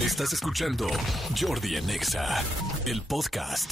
Estás escuchando Jordi en Exa, el podcast.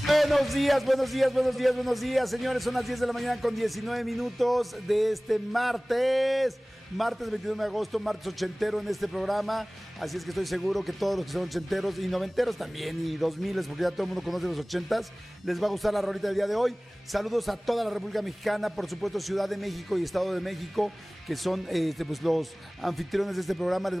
Buenos días, buenos días, buenos días, buenos días, señores. Son las 10 de la mañana con 19 minutos de este martes. Martes 29 de agosto, martes ochentero en este programa. Así es que estoy seguro que todos los que son ochenteros y noventeros también y dos miles, porque ya todo el mundo conoce los ochentas, les va a gustar la rolita del día de hoy. Saludos a toda la República Mexicana, por supuesto Ciudad de México y Estado de México, que son este, pues, los anfitriones de este programa. Les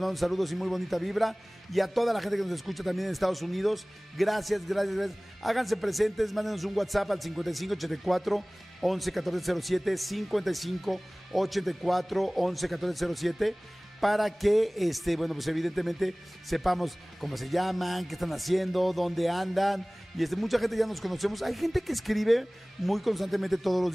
mando saludos y muy bonita vibra. Y a toda la gente que nos escucha también en Estados Unidos, gracias, gracias, gracias. Háganse presentes, mándenos un WhatsApp al 5584 11 1407 55 84 11 1407 para que este bueno pues evidentemente sepamos cómo se llaman, qué están haciendo, dónde andan y este mucha gente ya nos conocemos. Hay gente que escribe muy constantemente todos los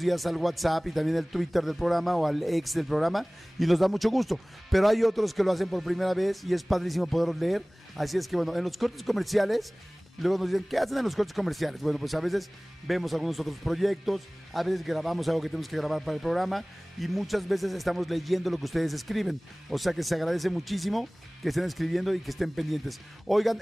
días al WhatsApp y también al Twitter del programa o al ex del programa y nos da mucho gusto, pero hay otros que lo hacen por primera vez y es padrísimo poderlos leer. Así es que bueno, en los cortes comerciales Luego nos dicen, ¿qué hacen en los cortes comerciales? Bueno, pues a veces vemos algunos otros proyectos, a veces grabamos algo que tenemos que grabar para el programa y muchas veces estamos leyendo lo que ustedes escriben. O sea que se agradece muchísimo que estén escribiendo y que estén pendientes. Oigan,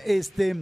este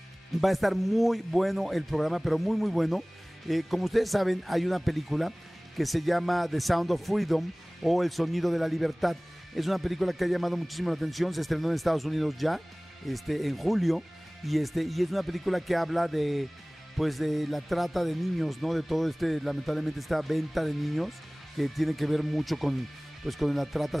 va a estar muy bueno el programa, pero muy, muy bueno. Eh, como ustedes saben, hay una película que se llama The Sound of Freedom o El Sonido de la Libertad. Es una película que ha llamado muchísimo la atención, se estrenó en Estados Unidos ya, este, en julio y este y es una película que habla de pues de la trata de niños, ¿no? De todo este lamentablemente esta venta de niños que tiene que ver mucho con pues con la trata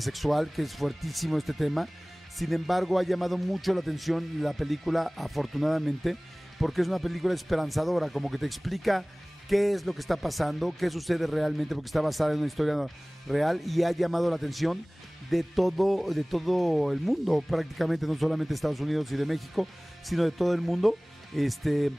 sexual, que es fuertísimo este tema. Sin embargo, ha llamado mucho la atención la película afortunadamente porque es una película esperanzadora, como que te explica qué es lo que está pasando, qué sucede realmente, porque está basada en una historia real y ha llamado la atención de todo, de todo el mundo, prácticamente, no solamente Estados Unidos y de México, sino de todo el mundo. Este,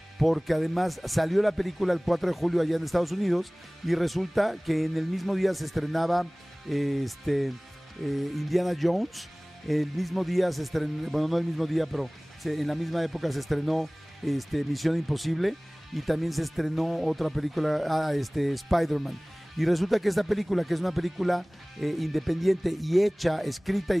porque además salió la película el 4 de julio allá en Estados Unidos y resulta que en el mismo día se estrenaba este, eh, Indiana Jones, el mismo día se estrenó, bueno, no el mismo día, pero en la misma época se estrenó este, Misión Imposible y también se estrenó otra película, ah, este, Spider-Man. Y resulta que esta película, que es una película eh, independiente y hecha, escrita y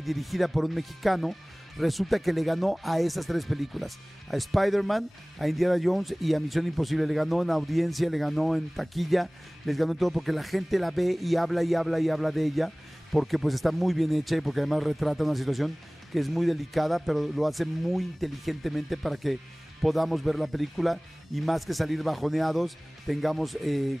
dirigida por un mexicano, resulta que le ganó a esas tres películas. A Spider-Man, a Indiana Jones y a Misión Imposible. Le ganó en audiencia, le ganó en taquilla, les ganó en todo porque la gente la ve y habla y habla y habla de ella, porque pues está muy bien hecha y porque además retrata una situación que es muy delicada, pero lo hace muy inteligentemente para que podamos ver la película y más que salir bajoneados, tengamos eh,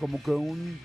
como que un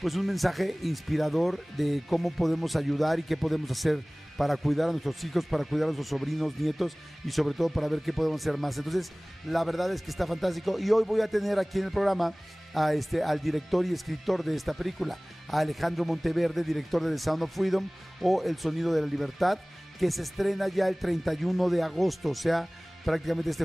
pues un mensaje inspirador de cómo podemos ayudar y qué podemos hacer para cuidar a nuestros hijos, para cuidar a nuestros sobrinos, nietos y sobre todo para ver qué podemos hacer más. Entonces, la verdad es que está fantástico y hoy voy a tener aquí en el programa a este al director y escritor de esta película, a Alejandro Monteverde, director de The Sound of Freedom o El sonido de la libertad, que se estrena ya el 31 de agosto, o sea, prácticamente este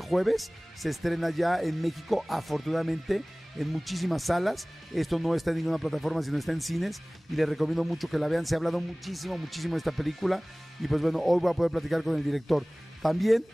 jueves se estrena ya en México, afortunadamente en muchísimas salas. Esto no está en ninguna plataforma, sino está en cines. Y les recomiendo mucho que la vean. Se ha hablado muchísimo, muchísimo de esta película. Y pues bueno, hoy voy a poder platicar con el director. También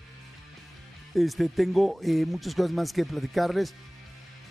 este, tengo eh, muchas cosas más que platicarles.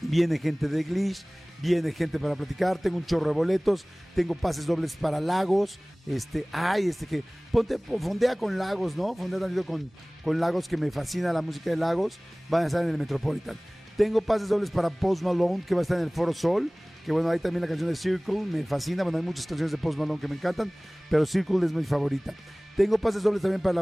Viene gente de Glitch, viene gente para platicar, tengo un chorro de boletos, tengo pases dobles para Lagos, este, ay, este que, ponte, fondea con Lagos, ¿no? Fondea también con, con Lagos, que me fascina la música de Lagos, van a estar en el Metropolitan. Tengo pases dobles para Post Malone, que va a estar en el Foro Sol. Que bueno, hay también la canción de Circle, me fascina. Bueno, hay muchas canciones de Post Malone que me encantan, pero Circle es mi favorita. Tengo pases dobles también para La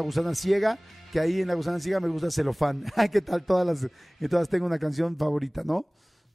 Gusana Ciega, que ahí en La Gusana Ciega me gusta Celofán. ¿Qué tal? Todas las, todas tengo una canción favorita, ¿no?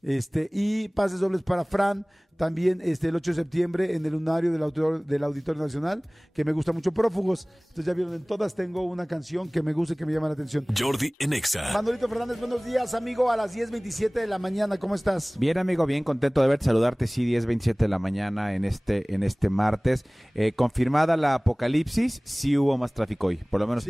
Este, y pases dobles para Fran, también este, el 8 de septiembre en el lunario del Auditorio, del Auditorio Nacional, que me gusta mucho. Prófugos, entonces ya vieron, en todas tengo una canción que me gusta y que me llama la atención. Jordi Enexa. Manolito Fernández, buenos días, amigo, a las 10.27 de la mañana, ¿cómo estás? Bien, amigo, bien contento de verte, saludarte, sí, 10.27 de la mañana en este, en este martes. Eh, confirmada la apocalipsis, sí hubo más tráfico hoy, por lo menos Sí.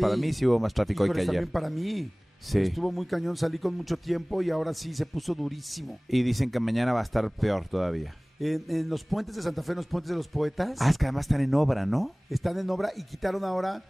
para mí sí hubo más tráfico hoy que ayer. también para mí. Sí. Estuvo muy cañón, salí con mucho tiempo y ahora sí se puso durísimo. Y dicen que mañana va a estar peor todavía. En, en los puentes de Santa Fe, en los puentes de los poetas, Ah, es que además están en obra, ¿no? están en obra y quitaron ahora,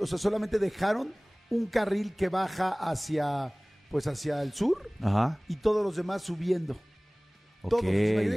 o sea, solamente dejaron un carril que baja hacia, pues hacia el sur Ajá. y todos los demás subiendo.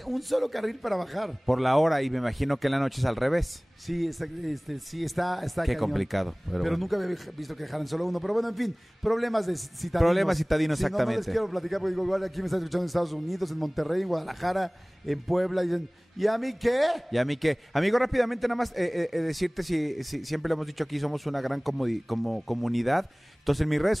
Un solo carril para bajar. Por la hora y me imagino que en la noche es al revés. Sí, está, este, sí, está, está Qué cañón. complicado. Pero, Pero, bueno. nunca había visto que dejaran solo uno. Pero bueno, en fin, problemas de citadinos. Problemas citadinos, Sí, no, No, les exactamente. quiero platicar porque digo, igual aquí me están escuchando en Estados Unidos, en Monterrey, en Guadalajara, en Puebla. Y, dicen, ¿y a mí qué? Y a mí que, amigo, rápidamente nada más eh, eh, eh, decirte si, si- siempre lo hemos dicho aquí, somos una gran como comunidad. Entonces en mis redes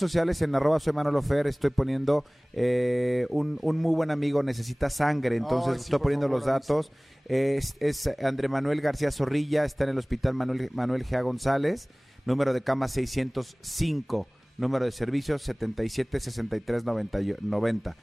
sociales, en arroba soy Manolo Fer, estoy poniendo eh, un, un muy buen amigo necesita sangre, entonces sí, estoy poniendo favor, los datos. Es, es André Manuel García Zorrilla, está en el hospital Manuel, Manuel G. González, número de cama 605, número de servicios 77 63 90. 90.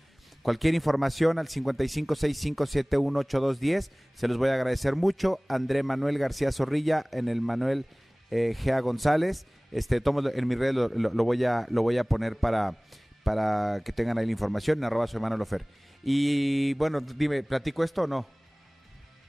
Cualquier información al 5565718210, se los voy a agradecer mucho. André Manuel García Zorrilla en el Manuel eh, Gea González. Este, tomo en mi red lo, lo- lo voy a lo voy a poner para para que tengan ahí la información en arroba soy Manolo Fer. Y bueno, dime, ¿platico esto o no?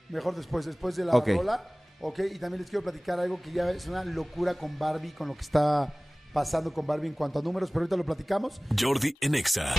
Mejor después, después de la Ok. rola. Ok, y también les quiero platicar algo que ya es una locura con Barbie, con lo que está pasando con Barbie en cuanto a números, pero ahorita lo platicamos. Jordi en Exa.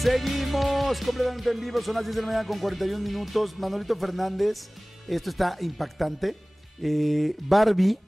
Seguimos completamente en vivo, son las 10 de la mañana con 41 minutos. Manolito Fernández, esto está impactante. Eh, Barbie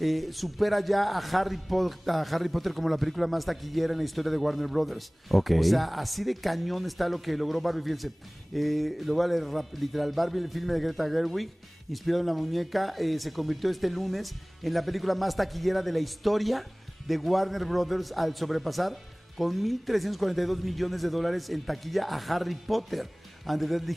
eh, supera ya a Harry, Potter, a Harry Potter como la película más taquillera en la historia de Warner Brothers. Ok. O sea, así de cañón está lo que logró Barbie. Fíjense, eh, lo voy a leer literal. Barbie, el filme de Greta Gerwig, inspirado en la muñeca, eh, se convirtió este lunes en la película más taquillera de la historia de Warner Brothers al sobrepasar con 1.342 millones de dólares en taquilla a Harry Potter and the Deadly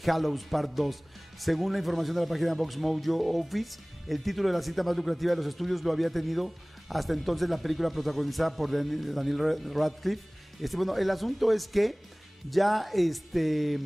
Hallows Part 2. Según la información de la página Box Mojo Office, el título de la cita más lucrativa de los estudios lo había tenido hasta entonces la película protagonizada por Dan- Daniel Radcliffe. Este, bueno, el asunto es que ya este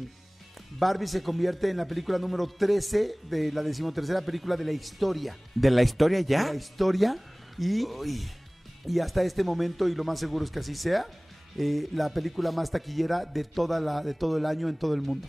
Barbie se convierte en la película número 13 de la decimotercera película de la historia. ¿De la historia De ya? la historia. Y, y hasta este momento, y lo más seguro es que así sea, eh, la película más taquillera de, toda la, de todo el año en todo el mundo.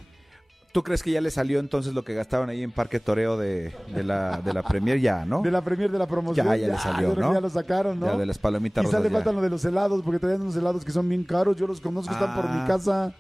¿Tú crees que ya le salió entonces lo que gastaron ahí en Parque Toreo de, de la, de la Premier? Ya, ¿no? De la premier de la promoción. Ya, ya le salió, ¿no? Ya lo sacaron, ¿no? Ya de las palomitas Quizá le faltan lo de los helados, porque traían unos helados que son bien caros. Yo los conozco, están por mi Ah. casa.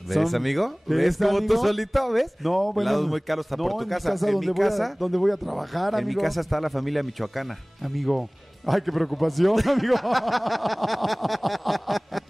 ¿Ves, Son- amigo? ¿Ves, ¿Ves como amigo? tú solito, ves? No, bueno. Helados muy caros está no, por tu en casa. Casa En donde mi voy a- casa- donde voy a trabajar, En mi casa está la familia michoacana. Amigo. Ay, qué preocupación, amigo.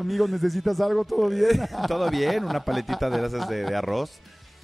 amigo, ¿necesitas algo? ¿Todo bien? Todo bien, una paletita de esas de, de arroz.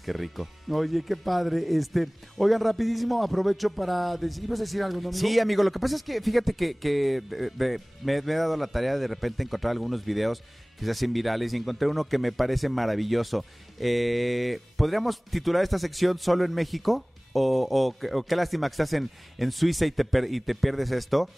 Qué rico. Oye, qué padre. Este, oigan, rapidísimo, aprovecho para decir, ¿ibas a decir algo, no, amigo? Sí, amigo, lo que pasa es que fíjate que, que de- de- me, me he dado la tarea de repente encontrar algunos videos que se hacen virales y encontré uno que me parece maravilloso. Eh, ¿Podríamos titular esta sección solo en México? ¿O, o qué- o qué lástima que estás en, en Suiza y te, per- y te pierdes esto?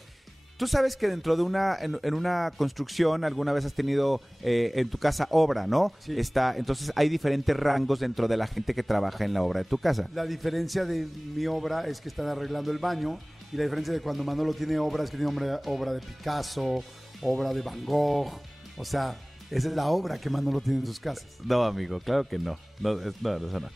Tú sabes que dentro de una, en, en una construcción alguna vez has tenido eh, en tu casa obra, ¿no? Sí. Está, entonces hay diferentes rangos dentro de la gente que trabaja en la obra de tu casa. La diferencia de mi obra es que están arreglando el baño y la diferencia de cuando Manolo tiene obras que tiene obra, obra de Picasso, obra de Van Gogh, o sea, esa es la obra que Manolo tiene en sus casas. No, amigo, claro que no. No, es- no, eso no.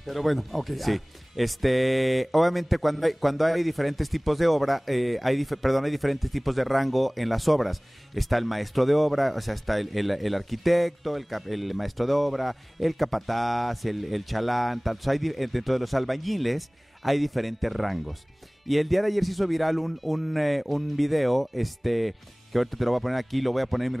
Pero bueno, ok. Sí. Este, obviamente cuando hay, cuando hay diferentes tipos de obra, eh, hay perdón, hay diferentes tipos de rango en las obras. Está el maestro de obra, o sea, está el, arquitecto, el, cap- el maestro de obra, el capataz, el, chalán, sea, hay dentro de los albañiles hay diferentes rangos. Y el día de ayer se hizo viral un, un, eh, un video, este, que ahorita te lo voy a poner aquí, lo voy a poner en mis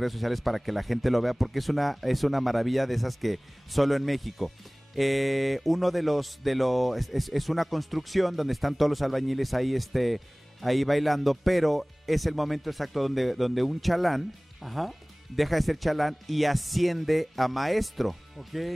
redes sociales para que la gente lo vea, porque es una, es una maravilla de esas que solo en México. Eh, uno de los de los es, es- es una construcción donde están todos los albañiles ahí este ahí bailando pero es el momento exacto donde donde un chalán Ajá. deja de ser chalán y asciende a maestro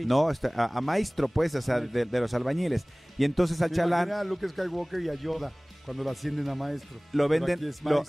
no Este, a, a maestro pues o sea de, de los albañiles. Y entonces al Me chalán a Luke Skywalker y a Yoda cuando lo ascienden a maestro. lo venden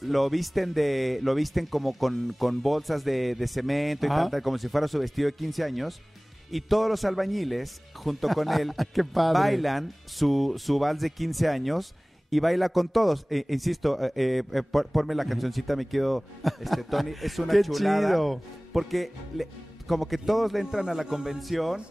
lo, visten de lo visten como con, con bolsas de, de cemento y tal, como si fuera su vestido de 15 años y todos los albañiles junto con él Ay, qué padre. bailan su, su vals de 15 años y baila con todos. Eh, insisto, eh, eh, eh, por- ponme la cancioncita, me quedo, este, Tony. Es una Qué chulada. chido. Porque le- como que todos le entran a la convención,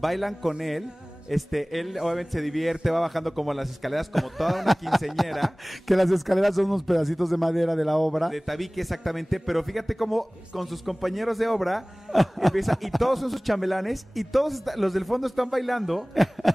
bailan con él Este, él obviamente se divierte, va bajando como las escaleras, como toda una quinceñera. Que las escaleras son unos pedacitos de madera de la obra. De tabique, exactamente. Pero fíjate cómo con sus compañeros de obra empieza, y todos son sus chambelanes, y todos está- los del fondo están bailando,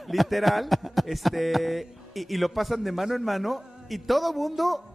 literal, este, y, y lo pasan de mano en mano, y todo mundo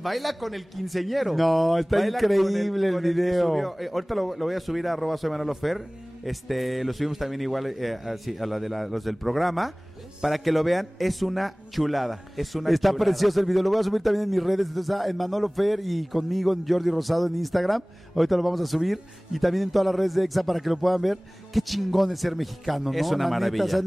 baila con el quinceñero. No, está Baila increíble el video. Eh, ahorita lo, lo voy a subir a arroba soy Manolo Fer. Este, lo subimos también igual eh, así, a la de la- los del programa. Para que lo vean, es una chulada. Es una Está chulada. precioso el video. Lo voy a subir también en mis redes. Entonces, ah, en Manolo Fer y conmigo en Jordi Rosado en Instagram. Ahorita lo vamos a subir. Y también en todas las redes de EXA para que lo puedan ver. Qué chingón es ser mexicano, ¿no? Es una La maravilla. o sea, en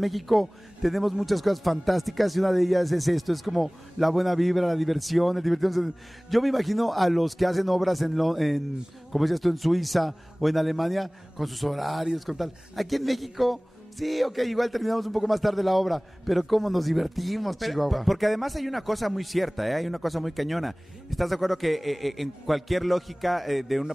México tenemos muchas cosas fantásticas y una de ellas es esto. Es como la buena vibra, la diversión, el divertirnos. Yo me imagino a los que hacen obras en, Lo- en como decías tú, en Suiza o en Alemania con sus horarios, con tal. Aquí en México... Sí, ok, igual terminamos un poco más tarde la obra, pero cómo nos divertimos, Pero- Chihuahua. porque además hay una cosa muy cierta, ¿eh? hay una cosa muy cañona. ¿Estás de acuerdo que eh, eh, en cualquier lógica eh, de una,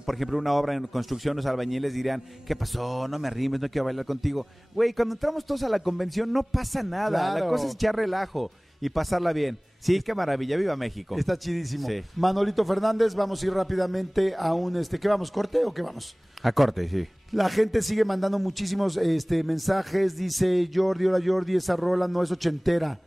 por ejemplo, una obra en construcción, los albañiles dirían, ¿qué pasó? No me arrimes, no quiero bailar contigo. Güey, cuando entramos todos a la convención no pasa nada. La cosa es echar relajo y pasarla bien. Sí, qué maravilla, viva México. Está chidísimo. Sí. Manolito Fernández, vamos a ir rápidamente a un este, ¿qué vamos? ¿Corte o qué vamos? A corte, sí. La gente sigue mandando muchísimos este, mensajes. Dice Jordi, hola Jordi, esa rola no es ochentera.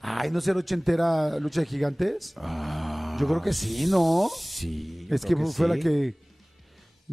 Ay, ¿no será ochentera Lucha de Gigantes? Yo creo que sí, ¿no? Sí. es que fue la que...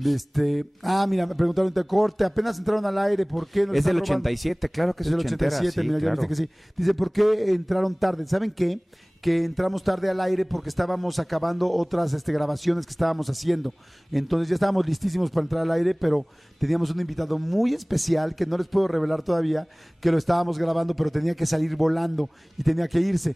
Este, ah, mira, me preguntaron de corte, apenas entraron al aire, ¿por qué? nos Es del están robando? 87, claro que es, Es del ochentera, 87, sí, mira, ya claro. viste que sí. Dice, ¿por qué entraron tarde? ¿Saben qué? Que entramos tarde al aire porque estábamos acabando otras este, grabaciones que estábamos haciendo. Entonces ya estábamos listísimos para entrar al aire, pero teníamos un invitado muy especial que no les puedo revelar todavía, que lo estábamos grabando, pero tenía que salir volando y tenía que irse.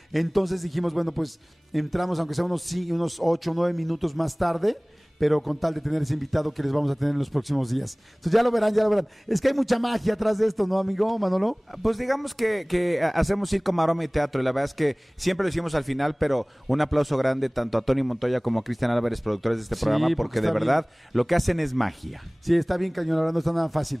Entonces dijimos, bueno, pues entramos, aunque sea unos, unos 8 o 9 minutos más tarde, pero con tal de tener ese invitado que les vamos a tener en los próximos días. Entonces ya lo verán, ya lo verán. Es que hay mucha magia atrás de esto, ¿no, amigo Manolo? Pues digamos que, que hacemos circo, maroma y teatro. Y la verdad es que siempre lo hicimos al final, pero un aplauso grande tanto a Tony Montoya como a Cristian Álvarez, productores de este Sí, programa, porque de verdad lo que hacen es magia. Sí, está bien cañón, ahora no está nada fácil.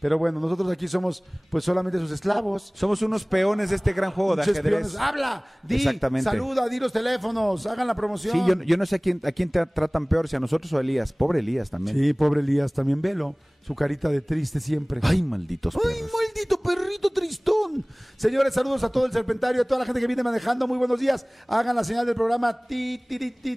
Pero bueno, nosotros aquí somos pues solamente sus esclavos. Somos unos peones de este gran juego de ajedrez. peones. Habla, di, saluda, di los teléfonos, hagan la promoción. Sí, yo, yo no sé a quién, a quién te tratan peor, si a nosotros o a Elías. Pobre Elías también. Sí, pobre Elías, también velo, su carita de triste siempre. Ay, malditos ¡Ay, perros. Maldito perrito tristón! Señores, saludos a todo el serpentario, a toda la gente que viene manejando. Muy buenos días. Hagan la señal del programa ti, tiri, ti,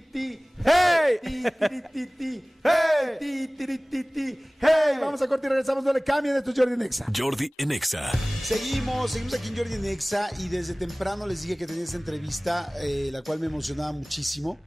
ti. ¡Hey! Ti, ti, ti. ¡Hey! Ti, ti, ti. ¡Hey! Vamos a corte y regresamos. No le cambien. Esto es Jordi Nexa. Jordi en Exa. Seguimos, seguimos aquí en Jordi Nexa y desde temprano les dije que tenía esta entrevista, eh, la cual me emocionaba muchísimo,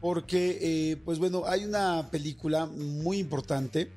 porque, eh, pues bueno, hay una película muy importante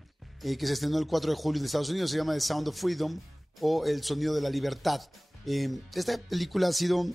eh, que se estrenó el 4 de julio en Estados Unidos, se llama The Sound of Freedom o El Sonido de la Libertad. Eh, esta película ha sido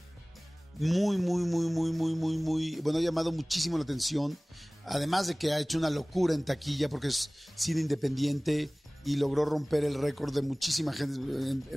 muy, muy, muy, muy, muy, muy, muy, bueno, ha llamado muchísimo la atención, además de que ha hecho una locura en taquilla porque es cine independiente y logró romper el récord de muchísima gente,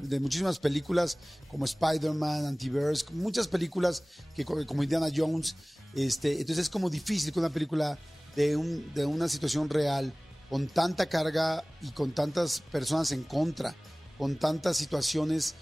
de muchísimas películas como Spider-Man, Antiverse, muchas películas que co- como Indiana Jones, este, entonces es como difícil que una película de, un, de una situación real con tanta carga y con tantas personas en contra, con tantas situaciones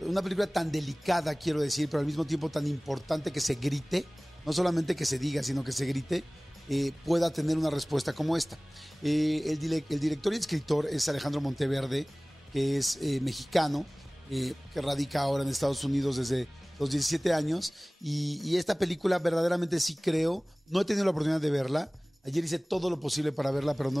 una película tan delicada, quiero decir, pero al mismo tiempo tan importante que se grite, no solamente que se diga, sino que se grite, eh, pueda tener una respuesta como esta. Eh, el, director y escritor es Alejandro Monteverde, que es eh, mexicano, que radica ahora en Estados Unidos desde los 17 años, y, y esta película verdaderamente sí creo, no he tenido la oportunidad de verla, ayer hice todo lo posible para verla, pero no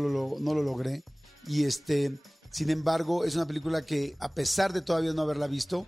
lo- no lo logré, y este... Sin embargo, es una película que, a pesar de todavía no haberla visto,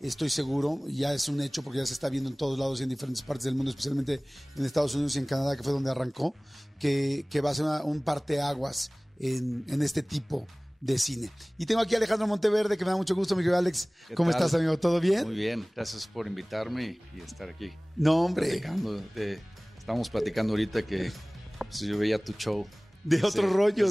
estoy seguro, ya es un hecho porque ya se está viendo en todos lados y en diferentes partes del mundo, especialmente en Estados Unidos y en Canadá, que fue donde arrancó, que, que va a ser una- un parteaguas en, en este tipo de cine. Y tengo aquí a Alejandro Monteverde, que me da mucho gusto, mi querido Alex. ¿Qué ¿Cómo tal? estás, amigo? ¿Todo bien? Muy bien, gracias por invitarme y, y estar aquí. No, hombre. Platicando de- estamos platicando ahorita que pues, yo veía tu show. De otros rollos.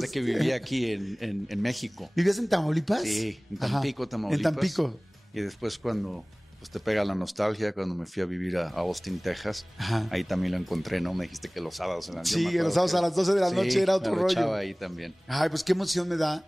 Desde que vivía aquí en, en- en México. ¿Vivías en Tamaulipas? Sí, en Ajá. Tampico, Tamaulipas. En Tampico. Y después cuando pues, te pega la nostalgia, cuando me fui a vivir a, Austin, Texas, Ajá. ahí también lo encontré, ¿no? Me dijiste que los sábados en la Sí, los sábados a las 12 de la noche era otro me rollo. ahí también. Ay, pues qué emoción me da.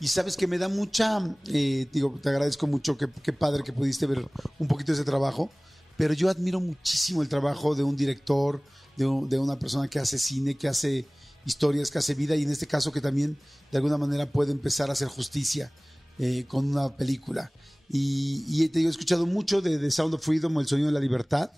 Y sabes que me da mucha, eh, digo, te agradezco mucho, qué, qué padre que pudiste ver un poquito de ese trabajo, pero yo admiro muchísimo el trabajo de un director, de, un- de una persona que hace cine, que hace historias, que hace vida y en este caso que también de alguna manera puede empezar a hacer justicia eh, con una película. Y, y he escuchado mucho de, de Sound of Freedom El Sonido de la Libertad,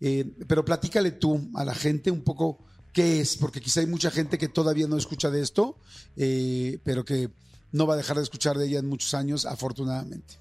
eh, pero platícale tú a la gente un poco qué es, porque quizá hay mucha gente que todavía no escucha de esto, eh, pero que no va a dejar de escuchar de ella en muchos años, afortunadamente.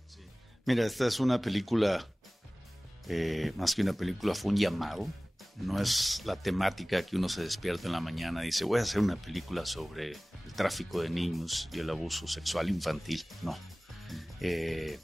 Mira, esta es una película, más que una película, fue un llamado. No es la temática que uno se despierta en la mañana y dice, voy a hacer una película sobre el tráfico de niños y el abuso sexual infantil. No. Eh,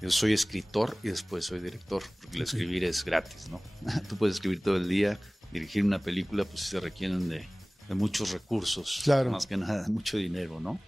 yo soy escritor y después soy director, porque el escribir es gratis, ¿no? Tú puedes escribir todo el día, dirigir una película, pues se requieren de, de muchos recursos, Claro. más que nada, mucho dinero, ¿no?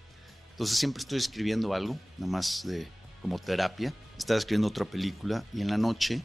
Entonces siempre estoy escribiendo algo, nada más de, como terapia. Estaba escribiendo otra película y en la noche,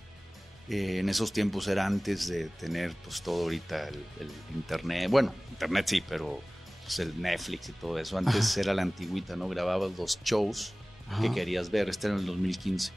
eh, en esos tiempos era antes de tener pues todo ahorita el, el internet. Bueno, internet sí, pero pues, el Netflix y todo eso. Antes era la antigüita, ¿no? Grababas los shows que Ajá. querías ver. Este era en el 2015.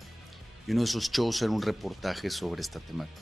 Y uno de esos shows era un reportaje sobre esta temática.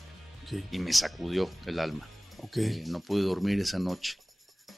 Y me sacudió el alma. Ok. Eh, no pude dormir esa noche.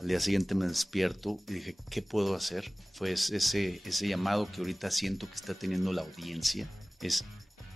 Al día siguiente me despierto y dije, ¿qué puedo hacer? Fue es- ese, ese llamado que ahorita siento que está teniendo la audiencia. Es,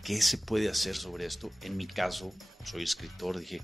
¿qué se puede hacer sobre esto? En mi caso, soy escritor, dije,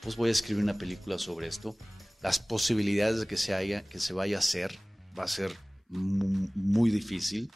pues voy a escribir una película sobre esto. Las posibilidades de que se, haya, que se vaya a hacer va a ser mu- muy difícil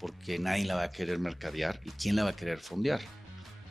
porque nadie la va a querer mercadear y quién la va a querer fondear.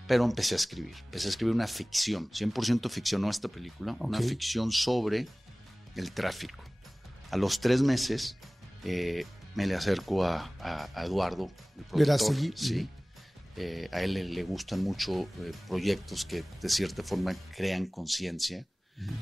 Pero empecé a escribir, empecé a escribir una ficción, 100% ficción, no esta película, una Ok. ficción sobre el tráfico. A los tres meses eh, me le acerco a, a- a Eduardo, el productor. Sí. Eh, a él le, le gustan mucho eh, proyectos que de cierta forma crean conciencia.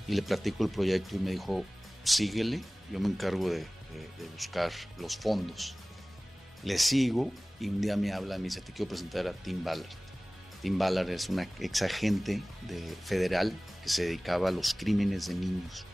Y le platico el proyecto y me dijo, síguele, yo me encargo de, de- de buscar los fondos. Le sigo y un día me habla y me dice, te quiero presentar a Tim Ballard. Tim Ballard es una ex agente de, federal que se dedicaba a los crímenes de niños.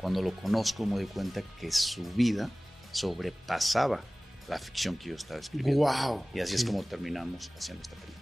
Cuando lo conozco me doy cuenta que su vida sobrepasaba la ficción que yo estaba escribiendo. Wow. Y así Sí. es como terminamos haciendo esta película.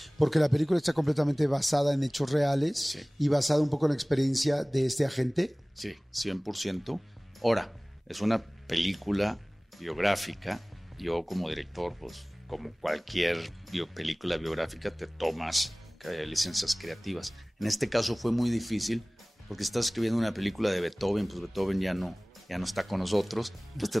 Porque la película está completamente basada en hechos reales Sí. y basada un poco en la experiencia de este agente. Sí, 100%. Ahora, es una película biográfica. Yo como director, pues como cualquier bio- película biográfica, te tomas eh, licencias creativas. En este caso fue muy difícil porque estás escribiendo una película de Beethoven, pues Beethoven ya no, ya no está con nosotros, pues te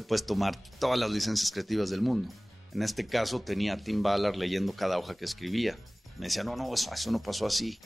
puedes tomar todas las licencias creativas del mundo. En este caso tenía a Tim Ballard leyendo cada hoja que escribía. Me decía, no, no, eso, eso no pasó así.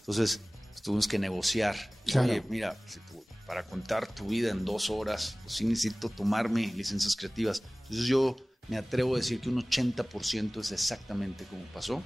Entonces tuvimos que negociar. Claro. Oye, mira, si tú- para contar tu vida en dos horas, pues sí necesito tomarme licencias creativas. Entonces yo me atrevo a decir que un 80% es exactamente como pasó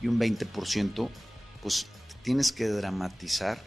y un 20% pues tienes que dramatizar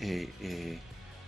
eh, eh,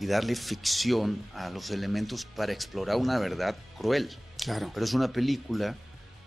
y darle ficción a los elementos para explorar una verdad cruel. Claro. Pero es una película,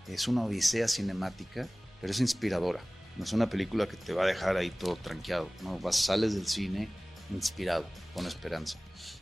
es una odisea cinemática, pero es inspiradora. No es una película que te va a dejar ahí todo tranqueado. No, vas, sales del cine inspirado, con esperanza.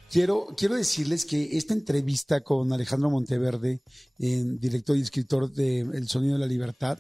Quiero, quiero decirles que esta entrevista con Alejandro Monteverde, eh, director y escritor de El Sonido de la Libertad,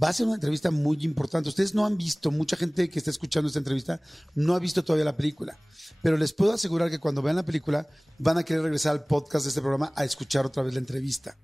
va a ser una entrevista muy importante. Ustedes no han visto, mucha gente que está escuchando esta entrevista no ha visto todavía la película, pero les puedo asegurar que cuando vean la película van a querer regresar al podcast de este programa a escuchar otra vez la entrevista,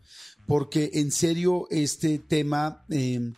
porque en serio este tema... eh,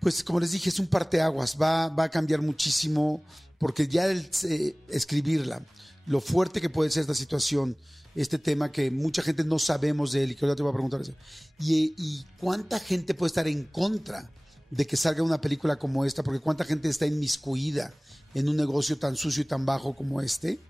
pues como les dije, es un parteaguas, va, va a cambiar muchísimo, porque ya el eh, escribirla, lo fuerte que puede ser esta situación, este tema que mucha gente no sabemos de él, y que ahora te voy a preguntar eso, y, y cuánta gente puede estar en contra de que salga una película como esta, porque cuánta gente está inmiscuida en un negocio tan sucio y tan bajo como este,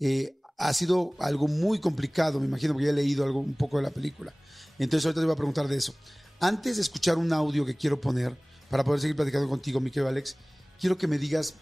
eh, ha sido algo muy complicado, me imagino, porque ya he leído algo un poco de la película. Entonces ahorita te voy a preguntar de eso. Antes de escuchar un audio que quiero poner, para poder seguir platicando contigo, mi querido Alex, quiero que me digas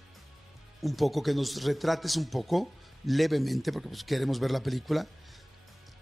un poco, que nos retrates un poco, levemente, porque pues, queremos ver la película,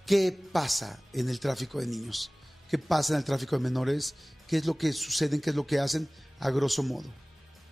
qué pasa en el tráfico de niños, qué pasa en el tráfico de menores, qué es lo que sucede, qué es lo que hacen a grosso modo.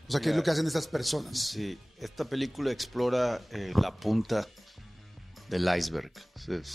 O sea, qué es lo que hacen estas personas. Sí, esta película explora eh, la punta del iceberg.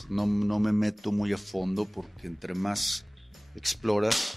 No, no me meto muy a fondo porque entre más exploras,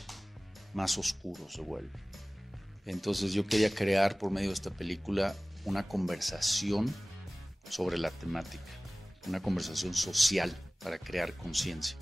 más oscuro se vuelve. Entonces yo quería crear por medio de esta película una conversación sobre la temática, una conversación social para crear conciencia.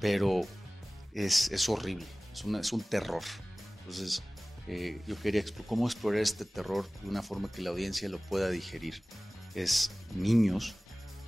Pero es, es horrible, es, una- es un terror. Entonces eh, yo quería explo- cómo explorar este terror de una forma que la audiencia lo pueda digerir. Es niños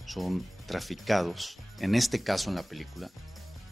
son traficados, en este caso en la película,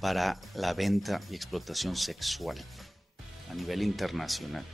para la venta y explotación sexual a nivel internacional.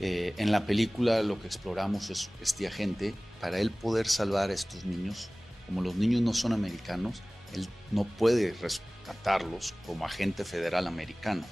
Eh, en la película lo que exploramos es este agente, para él poder salvar a estos niños, como los niños no son americanos, él no puede rescatarlos como agente federal americano.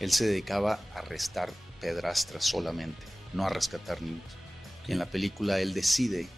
Él se dedicaba a arrestar pedrastras solamente, no a rescatar niños. Y en la película él decide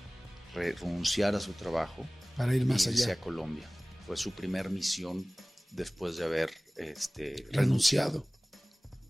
re- renunciar a su trabajo Para ir más y irse allá. a Colombia. Fue su primer misión después de haber este, renunciado. renunciado.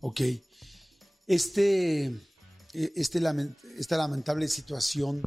Ok. Este, eh, este esta lamentable situación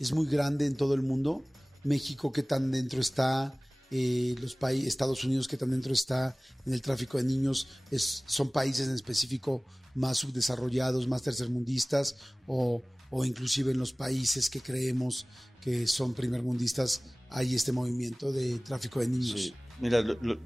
es muy grande en todo el mundo. México, que tan dentro está, eh, los países, Estados Unidos, que tan dentro está en el tráfico de niños, son países en específico más subdesarrollados, más tercermundistas, o, o inclusive en los países que creemos que son primermundistas, hay este movimiento de tráfico de niños. Mira, lo-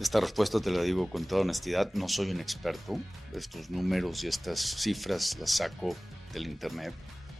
esta respuesta te la digo con toda honestidad. No soy un experto. Estos números y estas cifras las saco del internet.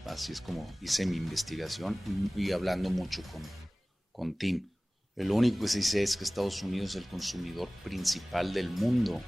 Así es como hice mi investigación y hablando mucho con, con Tim. Lo único que sí sé es que Estados Unidos es el consumidor principal del mundo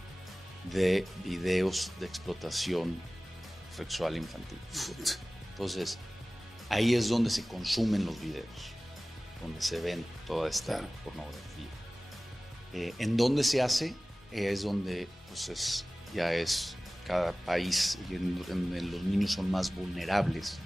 de videos de explotación sexual infantil. Entonces, ahí es donde se consumen los videos, donde se ven toda esta Claro. pornografía. Eh, en dónde se hace Eh, es donde pues es, ya es cada país y en, en- los niños son más vulnerables,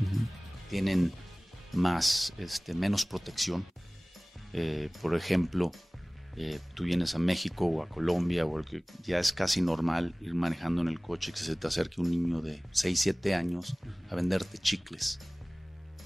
tienen más, este, menos protección. Eh, por ejemplo, eh, tú vienes a México o a Colombia, o que ya es casi normal ir manejando en el coche y que se te acerque un niño de 6, 7 años a venderte chicles.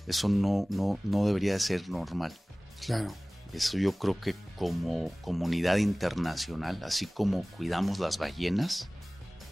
Eso no, no, no debería de ser normal. Claro. Eso yo creo que como comunidad internacional, así como cuidamos las ballenas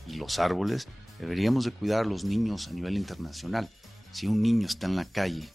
y los árboles, deberíamos de cuidar a los niños a nivel internacional. Si un niño está en la calle,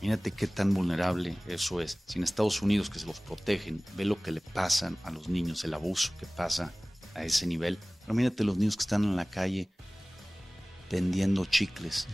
mírate qué tan vulnerable eso es. Si en Estados Unidos que se los protegen, ve lo que le pasan a los niños, el abuso que pasa a ese nivel. Pero mírate los niños que están en la calle vendiendo chicles.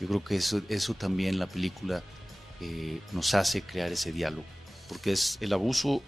Yo creo que eso, eso también la película eh, nos hace crear ese diálogo porque es el abuso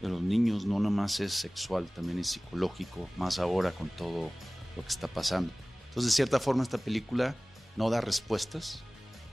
de los niños no nada más es sexual, también es psicológico, más ahora con todo lo que está pasando. Entonces, de cierta forma, esta película no da respuestas,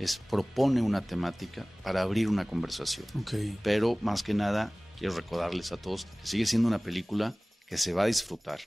es propone una temática para abrir una conversación. Pero más que nada, quiero recordarles a todos que sigue siendo una película que se va a disfrutar.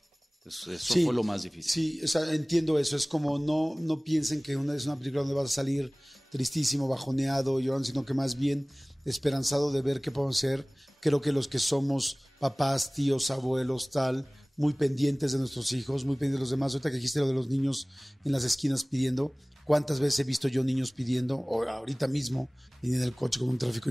Eso, eso Sí, fue lo más difícil. Sí, o sea, entiendo eso. Es como no, no piensen que una, es una película donde vas a salir tristísimo, bajoneado, llorando, sino que más bien esperanzado de ver qué podemos hacer. Creo que los que somos papás, tíos, abuelos, tal, muy pendientes de nuestros hijos, muy pendientes de los demás. Ahorita que dijiste lo de los niños en las esquinas pidiendo, ¿cuántas veces he visto yo niños pidiendo? O ahorita mismo, vine en el coche con un tráfico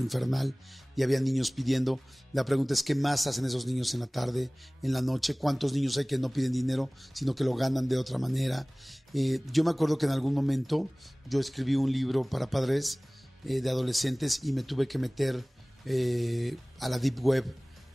infernal y había niños pidiendo. La pregunta es, ¿qué más hacen esos niños en la tarde, en la noche? ¿Cuántos niños hay que no piden dinero, sino que lo ganan de otra manera? Eh, yo me acuerdo que en algún momento yo escribí un libro para padres eh, de adolescentes y me tuve que meter eh, a la Deep Web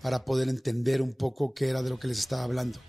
para poder entender un poco qué era de lo que les estaba hablando.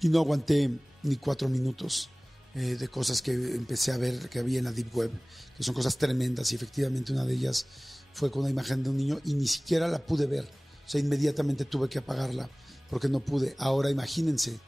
Y no aguanté ni cuatro minutos eh, de cosas que empecé a ver que había en la Deep Web, que son cosas tremendas y efectivamente una de ellas fue con una imagen de un niño y ni siquiera la pude ver. O sea, inmediatamente tuve que apagarla porque no pude. Ahora imagínense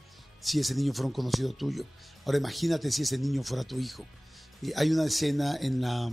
si ese niño fuera un conocido tuyo. Ahora imagínate si ese niño fuera tu hijo. Hay una escena en, la,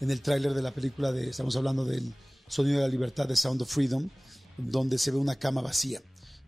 en el tráiler de la película, de, estamos hablando del Sonido de la Libertad de Sound of Freedom, donde se ve una cama vacía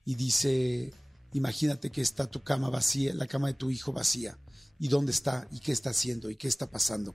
y dice, imagínate que está tu cama vacía, la cama de tu hijo vacía. ¿Y dónde está? ¿Y qué está haciendo? ¿Y qué está pasando?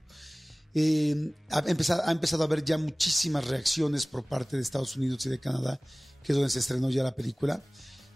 Eh, ha, empezado, ha empezado a haber ya muchísimas reacciones por parte de Estados Unidos y de Canadá, que es donde se estrenó ya la película.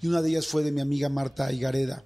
Y una de ellas fue de mi amiga Marta Higareda,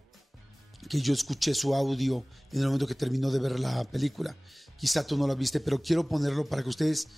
que yo escuché su audio en el momento que terminó de ver la película. Quizá tú no la viste, pero quiero ponerlo para que ustedes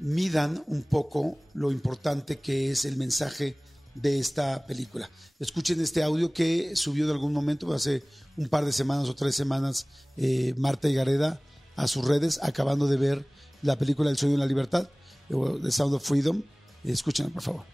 midan un poco lo importante que es el mensaje de esta película. Escuchen este audio que subió en algún momento, hace un par de semanas o tres semanas, eh, Marta Gareda a sus redes, acabando de ver la película El sueño de la libertad, The Sound of Freedom. Escúchenla, por favor.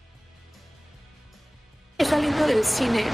He salido del cine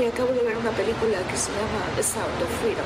y acabo de ver una película que se llama The Sound of Freedom.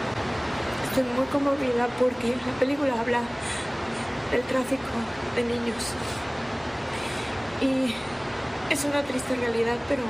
Estoy muy conmovida porque la película habla del tráfico de niños. Y es una triste realidad, pero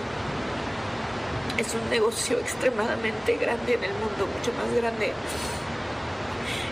es un negocio extremadamente grande en el mundo, mucho más grande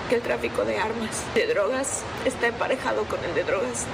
que el tráfico de armas, de drogas, está emparejado con el de drogas.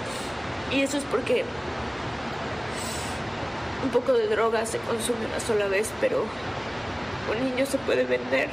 Y eso es porque un poco de droga se consume una sola vez, pero un niño se puede vender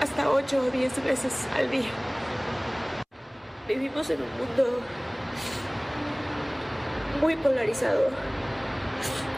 hasta 8 o 10 veces al día. Vivimos en un mundo muy polarizado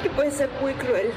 que puede ser muy cruel,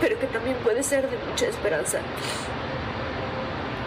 pero que también puede ser de mucha esperanza.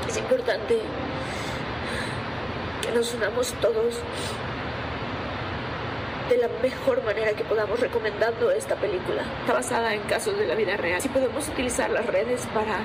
Es importante que nos unamos todos de la mejor manera que podamos recomendando esta película. Está basada en casos de la vida real. Si podemos utilizar las redes para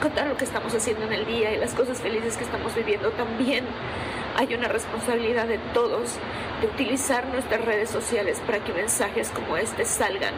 contar lo que estamos haciendo en el día y las cosas felices que estamos viviendo, también hay una responsabilidad de todos de utilizar nuestras redes sociales para que mensajes como este salgan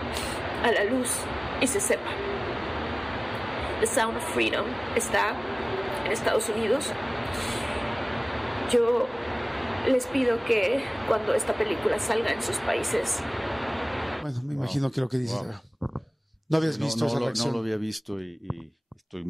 a la luz y se sepan. The Sound of Freedom está en Estados Unidos. Yo les pido que cuando esta película salga en sus países. Bueno, me imagino que lo que dices. No habías visto esa lo, reacción. No lo había visto y, y estoy.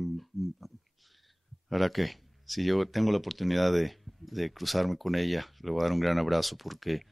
Ahora que si yo tengo la oportunidad de, de, cruzarme con ella, le voy a dar un gran abrazo porque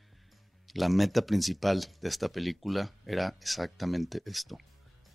la meta principal de esta película era exactamente esto: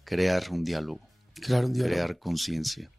crear un diálogo, crear, un diálogo. crear conciencia.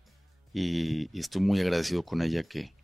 Y, y, estoy muy agradecido con ella que,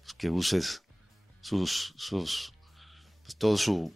pues, que uses sus, sus pues todo su,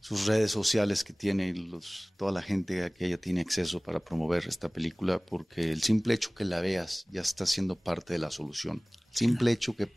sus redes sociales que tiene y los, toda la gente a que ella tiene acceso para promover esta película, porque el simple hecho que la veas ya está siendo parte de la solución. El simple hecho que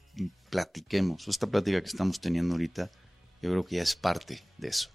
platiquemos, esta plática que estamos teniendo ahorita, yo creo que ya es parte de eso.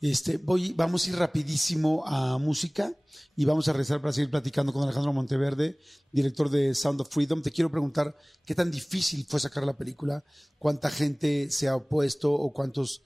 Este, voy, vamos a ir rapidísimo a música y vamos a regresar para seguir platicando con Alejandro Monteverde, director de Sound of Freedom. Te quiero preguntar qué tan difícil fue sacar la película, cuánta gente se ha opuesto o cuántos,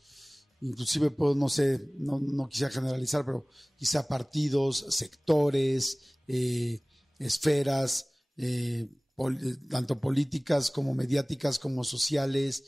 inclusive, pues, no sé, no, no quisiera generalizar, pero quizá partidos, sectores, eh, esferas, eh, pol, tanto políticas como mediáticas como sociales.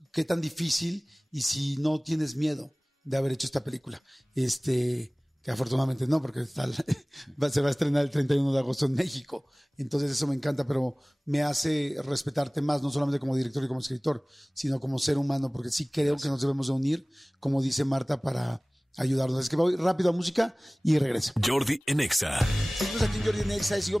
Qué tan difícil y si no tienes miedo de haber hecho esta película. Este, que afortunadamente no, porque está, se va a estrenar el 31 de agosto en México. Entonces eso me encanta, pero me hace respetarte más, no solamente como director y como escritor, sino como ser humano, porque sí creo que nos debemos de unir, como dice Marta, para ayudarnos. Es que voy rápido a música y regreso. Jordi Enexa. Seguimos aquí en Jordi Enexa y sigo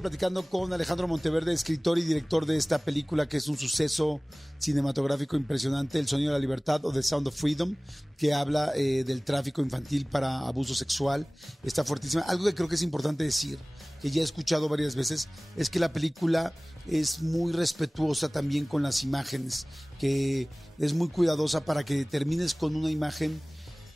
platicando con Alejandro Monteverde, escritor y director de esta película que es un suceso cinematográfico impresionante, El Sonido de la Libertad o The Sound of Freedom, que habla eh, del tráfico infantil para abuso sexual. Está fuertísima. Algo que creo que es importante decir, que ya he escuchado varias veces, es que la película es muy respetuosa también con las imágenes, que es muy cuidadosa para que termines con una imagen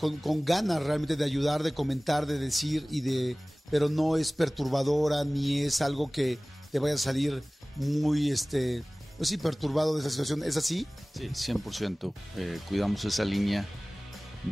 con, con, ganas realmente de ayudar, de comentar, de decir y de, pero no es perturbadora ni es algo que te vaya a salir muy, este, pues sí, perturbado de esa situación. ¿Es así? Sí, 100%. Eh, cuidamos esa línea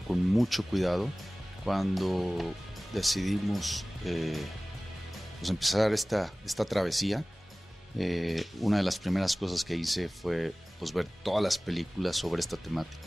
con mucho cuidado. Cuando decidimos eh, pues empezar esta, esta travesía, eh, una de las primeras cosas que hice fue pues, ver todas las películas sobre esta temática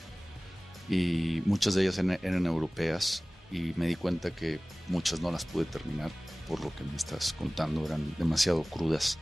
y muchas de ellas eran europeas y me di cuenta que muchas no las pude terminar por lo que me estás contando, eran demasiado crudas.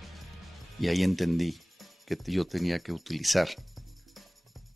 Y ahí entendí que yo tenía que utilizar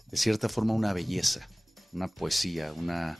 de cierta forma una belleza, una poesía, una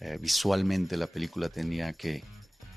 eh, visualmente la película tenía que,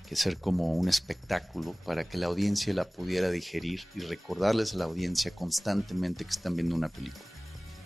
que ser como un espectáculo para que la audiencia la pudiera digerir y recordarles a la audiencia constantemente que están viendo una película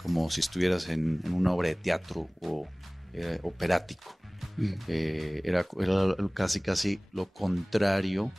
como si estuvieras en, en una obra de teatro o eh, operático. Mm. Eh, era, era, casi casi lo contrario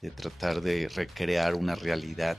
de tratar de recrear una realidad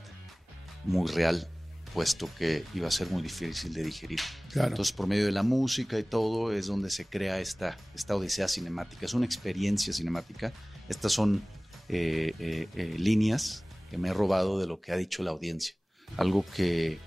muy real, puesto que iba a ser muy difícil de digerir. Claro. Entonces, por medio de la música y todo, es donde se crea esta, esta odisea cinemática. Es una experiencia cinemática. Estas son eh, líneas que me he robado de lo que ha dicho la audiencia. Algo que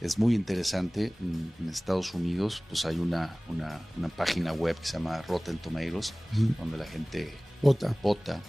es muy interesante en, Estados Unidos, pues hay una, una, una página web que se llama Rotten Tomatoes, donde la gente Bota. vota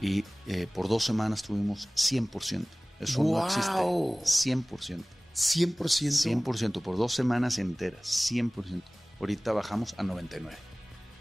y eh, por dos semanas tuvimos 100%. Eso no ¡Guau! existe. 100%. 100%. 100% por dos semanas enteras. 100%. Ahorita bajamos a 99.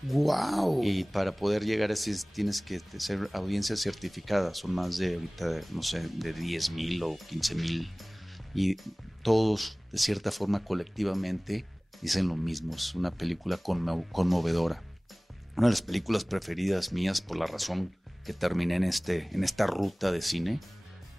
¡Wow! Y para poder llegar a ese tienes que ser audiencia certificada. Son más de ahorita, no sé, de 10 mil o 15 mil. Y todos, de cierta forma, colectivamente, dicen lo mismo. Es una película conmo- conmovedora. Una de las películas preferidas mías, por la razón que terminé en, este, en esta ruta de cine,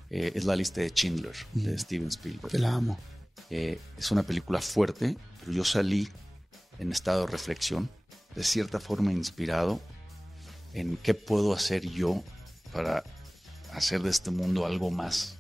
eh, es la lista de Schindler, de Steven Spielberg. Te la amo. Eh, es una película fuerte, pero yo salí en estado de reflexión, de cierta forma inspirado en qué puedo hacer yo para hacer de este mundo algo más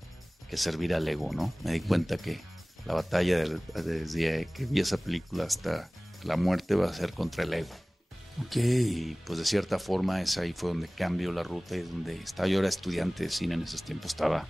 que servir al ego, ¿no? Me di cuenta que la batalla del- desde que vi esa película hasta la muerte va a ser contra el ego. Ok. Y pues de cierta forma es ahí fue donde cambio la ruta y donde estaba yo era estudiante de cine en esos tiempos, estaba,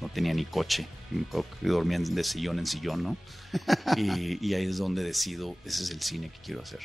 no tenía ni coche, ni co- dormía de sillón en sillón, ¿no? Y, y ahí es donde decido, ese es el cine que quiero hacer.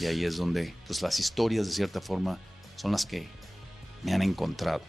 Y ahí es donde pues las historias de cierta forma son las que me han encontrado.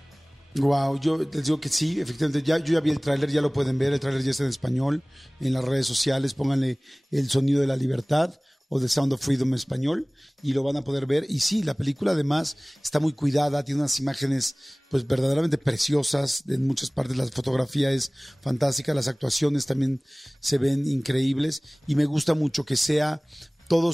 Wow, yo les digo que sí, efectivamente, ya, yo ya vi el tráiler, ya lo pueden ver, el tráiler ya está en español, en las redes sociales, pónganle el sonido de la libertad o The Sound of Freedom en español y lo van a poder ver. Y sí, la película además está muy cuidada, tiene unas imágenes pues verdaderamente preciosas, en muchas partes la fotografía es fantástica, las actuaciones también se ven increíbles y me gusta mucho que sea todo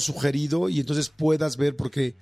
sugerido y entonces puedas ver porque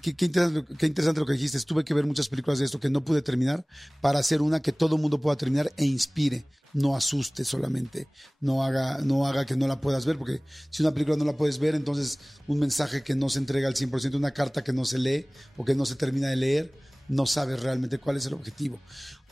qué, qué interesante, lo que dijiste. Tuve que ver muchas películas de esto que no pude terminar para hacer una que todo mundo pueda terminar e inspire, no asuste solamente, no haga, no haga que no la puedas ver, porque si una película no la puedes ver, entonces un mensaje que no se entrega al 100%, una carta que no se lee o que no se termina de leer, no sabes realmente cuál es el objetivo.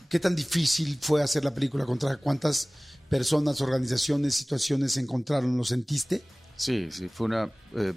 ¿Qué tan difícil fue hacer la película? ¿Contra cuántas personas, organizaciones, situaciones se encontraron? ¿Lo sentiste? Sí, sí, fue una... eh,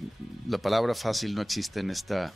la palabra fácil no existe en esta,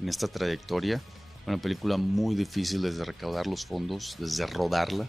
en esta trayectoria. Una película muy difícil desde recaudar los fondos, desde rodarla,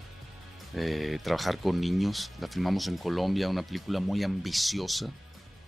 eh, trabajar con niños. La filmamos en Colombia, una película muy ambiciosa,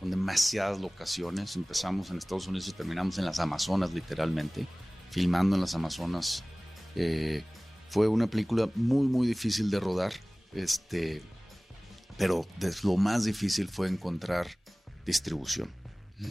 con demasiadas locaciones. Empezamos en Estados Unidos y terminamos en las Amazonas, literalmente, filmando en las Amazonas. Eh, fue una película muy, muy difícil de rodar. Este, pero lo más difícil fue encontrar distribución.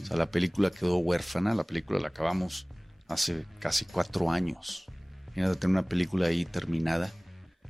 O sea, la película quedó huérfana, la película la acabamos hace casi cuatro años. Imagínate tener una película ahí terminada,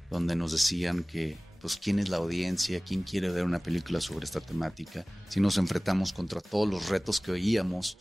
donde nos decían que, pues, quién es la audiencia, quién quiere ver una película sobre esta temática. Si nos enfrentamos contra todos los retos que oíamos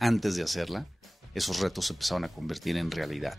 antes de hacerla, esos retos se empezaron a convertir en realidad.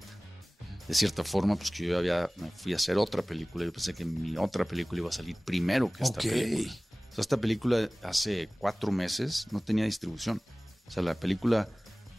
De cierta forma, pues que yo había, me fui a hacer otra película, yo pensé que mi otra película iba a salir primero que esta Ok. película. O sea, esta película hace cuatro meses no tenía distribución. O sea, la película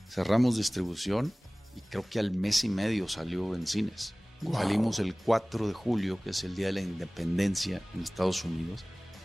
cerramos distribución y creo que al mes y medio salió en cines. Wow. Salimos el 4 de julio, que es el Día de la Independencia en Estados Unidos.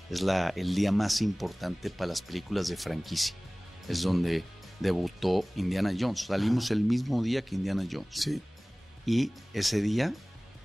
Es la, el día más importante para las películas de franquicia. Es donde debutó Indiana Jones. Salimos el mismo día que Indiana Jones. Sí. Y ese día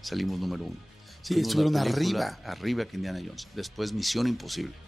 salimos número uno. Sí, Fuimos estuvieron arriba. Arriba que Indiana Jones. Después Misión Imposible.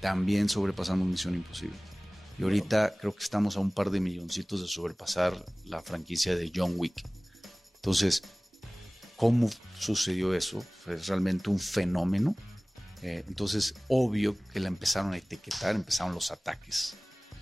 También sobrepasamos Misión Imposible. Y ahorita creo que estamos a un par de milloncitos de sobrepasar la franquicia de John Wick. Entonces, ¿cómo sucedió eso? Fue realmente un fenómeno. Eh, entonces, obvio que la empezaron a etiquetar, empezaron los ataques,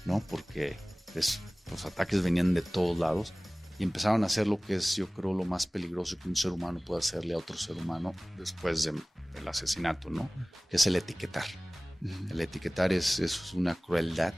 ¿no? Porque pues, los ataques venían de todos lados y empezaron a hacer lo que es, yo creo, lo más peligroso que un ser humano puede hacerle a otro ser humano después de- del asesinato, ¿no? Que es el etiquetar. El etiquetar es, es una crueldad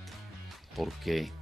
porque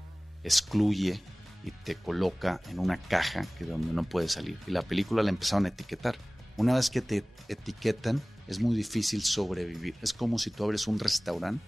excluye y te coloca en una caja que donde no puedes salir. Y la película la empezaron a etiquetar. Una vez que te etiquetan, es muy difícil sobrevivir. Es como si tú abres un restaurante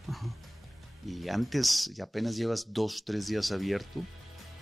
y antes y apenas llevas dos, tres días abierto,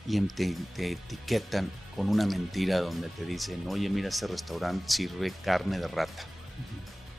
y te, te etiquetan con una mentira donde te dicen, oye, mira, este restaurante sirve carne de rata.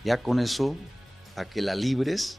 Ya con eso, a que la libres,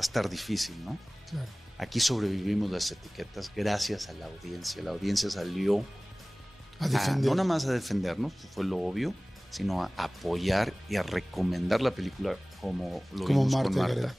a estar difícil, ¿no? Claro. Aquí sobrevivimos las etiquetas gracias a la audiencia. La audiencia salió A a- defender. no nada más a defendernos, fue lo obvio, sino a apoyar y a recomendar la película como lo Como vimos Marta con Marta. Gareda.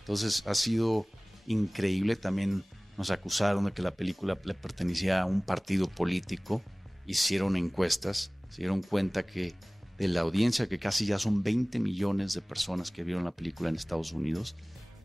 Entonces ha sido increíble. También nos acusaron de que la película le pertenecía a un partido político. Hicieron encuestas, se dieron cuenta que de la audiencia, que casi ya son 20 millones de personas que vieron la película en Estados Unidos,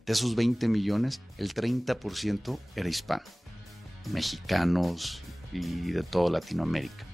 de esos 20 millones, el 30% era hispano, mexicanos y de toda Latinoamérica.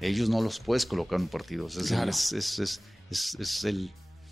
Ellos no los puedes colocar en un partido. Es, Claro. es, es, es- el,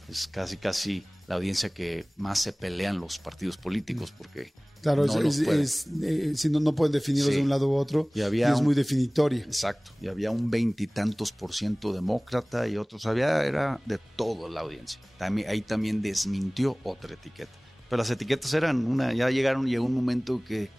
es casi, casi la audiencia que más se pelean los partidos políticos porque Claro, no es, eh, si no, no pueden definirlos Sí. de un lado u otro. Y había es un- muy definitoria. Exacto. Y había un veintitantos por ciento demócrata y otros. Había, era de toda la audiencia. También, ahí también desmintió otra etiqueta. Pero las etiquetas eran una, ya llegaron, llegó un momento que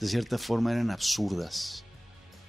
de cierta forma eran absurdas.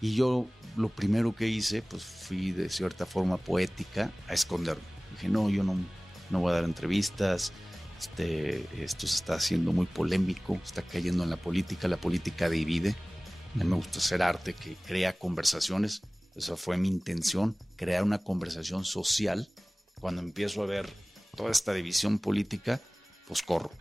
Y yo lo primero que hice, pues fui de cierta forma poética a esconderme. Dije, no, yo no, no voy a dar entrevistas. Este, esto se está haciendo muy polémico, está cayendo en la política, la política divide. A mí me gusta hacer arte que crea conversaciones. Esa fue mi intención, crear una conversación social. Cuando empiezo a ver toda esta división política, pues corro.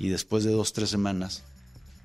Y después de dos, tres semanas,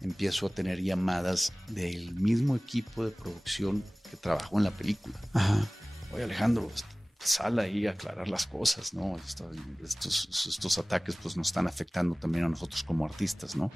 empiezo a tener llamadas del mismo equipo de producción que trabajó en la película. Ajá. Oye, Alejandro, este, sal ahí a aclarar las cosas, ¿no? Esto- Estos, estos ataques pues nos están afectando también a nosotros como artistas, ¿no?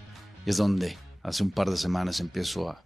Y es donde hace un par de semanas empiezo a,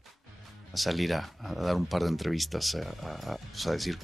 a salir a, a dar un par de entrevistas, a, pues, a decir,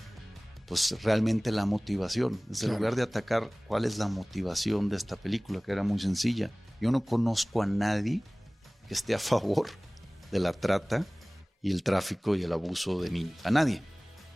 pues realmente la motivación, desde Claro. el lugar de atacar cuál es la motivación de esta película, que era muy sencilla. Yo no conozco a nadie que esté a favor de la trata y el tráfico y el abuso de niños. A nadie.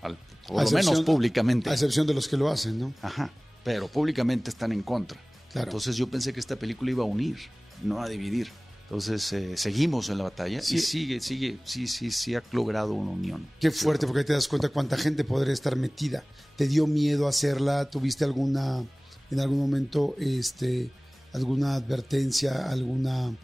Al- por A lo menos públicamente. A excepción de los que lo hacen, ¿no? Ajá. Pero públicamente están en contra. Claro. Entonces yo pensé que esta película iba a unir, no a dividir. Entonces eh, seguimos en la batalla Sí. y sigue, sigue, sí, sí, sí ha logrado una unión. Qué fuerte, porque ahí te das cuenta cuánta gente podría estar metida. ¿Te dio miedo hacerla? ¿Tuviste alguna, en algún momento, este, alguna advertencia, alguna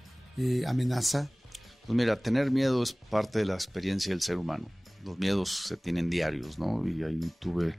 eh, amenaza? Pues mira, tener miedo es parte de la experiencia del ser humano. Los miedos se tienen diarios, ¿no? Y ahí tuve,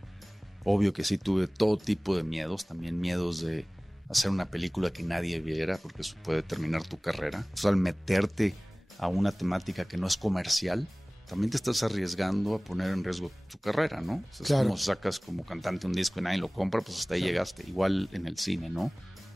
obvio que sí tuve todo tipo de miedos, también miedos de hacer una película que nadie viera, porque eso puede terminar tu carrera. O sea, al meterte a una temática que no es comercial, también te estás arriesgando a poner en riesgo tu carrera, ¿no? O sea, Claro. Es como sacas como cantante un disco y nadie lo compra, pues hasta ahí llegaste. Igual en el cine, ¿no?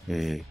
Eh,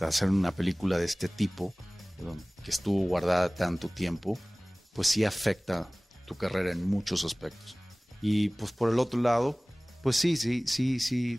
hacer una película de este tipo, que estuvo guardada tanto tiempo, pues sí afecta tu carrera en muchos aspectos. Y pues por el otro lado, pues sí, sí, sí, sí,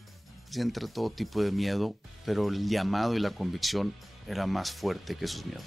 sí entra todo tipo de miedo, pero el llamado y la convicción era más fuerte que esos miedos.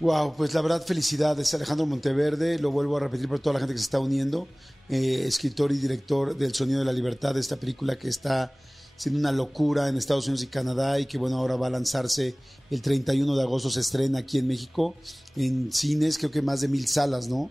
Wow, pues la verdad, felicidades, Alejandro Monteverde. Lo vuelvo a repetir por toda la gente que se está uniendo. eh, escritor y director del Sonido de la Libertad, de esta película que está siendo una locura en Estados Unidos y Canadá y que, bueno, ahora va a lanzarse el 31 de agosto. Se estrena aquí en México, en cines, creo que más de mil salas, ¿no?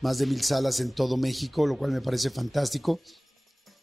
Más de mil salas en todo México, lo cual me parece fantástico.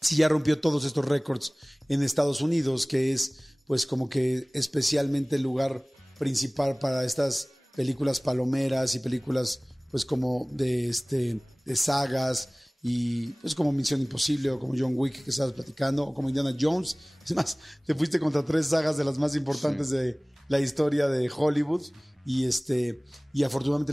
Si ya rompió todos estos récords en Estados Unidos, que es, pues, como que especialmente el lugar principal para estas películas palomeras y películas pues como de este de sagas y pues como Misión Imposible o como John Wick que estabas platicando o como Indiana Jones. Es más te fuiste contra tres sagas de las más importantes de la historia de Hollywood y este y afortunadamente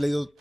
le ha ido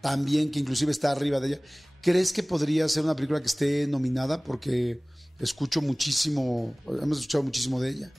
tan bien que inclusive está arriba de ella. ¿crees que podría ser una película que esté nominada? porque escucho muchísimo hemos escuchado muchísimo de ella.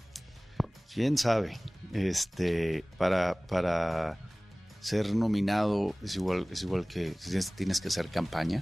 Quién sabe este para para ser nominado es igual es igual que tienes que hacer campaña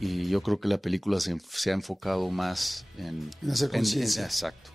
y yo creo que la película se, se ha enfocado más en En hacer conciencia. exacto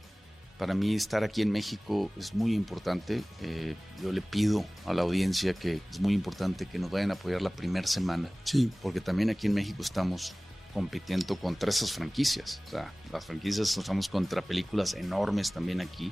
para mí estar aquí en México es muy importante Eh, yo le pido a la audiencia que es muy importante que nos vayan a apoyar la primera semana sí porque también aquí en México estamos compitiendo contra esas franquicias. O sea, las franquicias estamos contra películas enormes también aquí.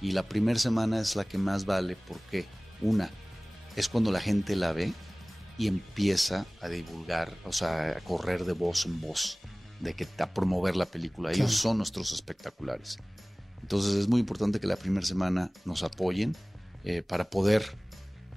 Y la primera semana es la que más vale porque, una, es cuando la gente la ve y empieza a divulgar, o sea, a correr de voz en voz, de que a promover la película. Ellos son nuestros espectaculares. Entonces es muy importante que la primera semana nos apoyen eh, para poder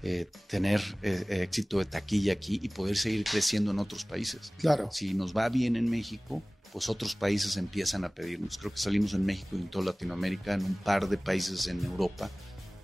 eh, tener eh, éxito de taquilla aquí y poder seguir creciendo en otros países. Claro. Si nos va bien en México, pues otros países empiezan a pedirnos. Creo que salimos en México y en toda Latinoamérica, en un par de países en Europa,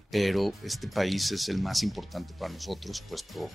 pero este país es el más importante para nosotros, puesto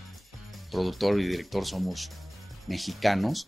productor y director somos mexicanos,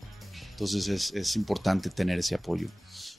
entonces es, es importante tener ese apoyo.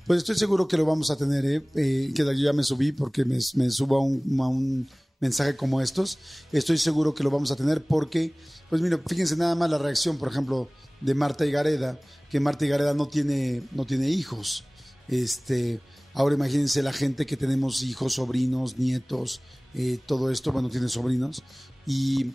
Pues estoy seguro que lo vamos a tener, ¿eh? Eh, que yo ya me subí porque me, me subo a un, a un mensaje como estos. Estoy seguro que lo vamos a tener porque, pues mira, fíjense nada más la reacción, por ejemplo, de Marta Gareda, que Marta Gareda no tiene, no tiene hijos. Este, ahora imagínense la gente que tenemos hijos, sobrinos, nietos, eh, todo esto, bueno, tiene sobrinos. Y,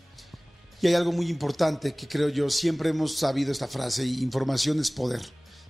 y hay algo muy importante que creo yo, siempre hemos sabido esta frase, información es poder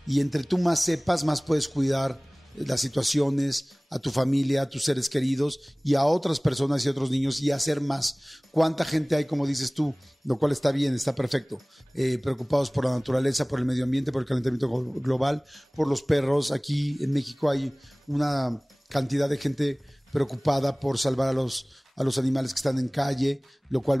y entre tú más sepas, más puedes cuidar las situaciones, a tu familia, a tus seres queridos y a otras personas y otros niños y hacer más. ¿Cuánta gente hay, como dices tú, lo cual está bien, está perfecto, eh, preocupados por la naturaleza, por el medio ambiente, por el calentamiento global, por los perros? Aquí en México hay una cantidad de gente preocupada por salvar a los, a los animales que están en calle, lo cual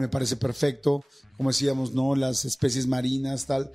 me parece perfecto. Como decíamos, ¿no? Las especies marinas, tal.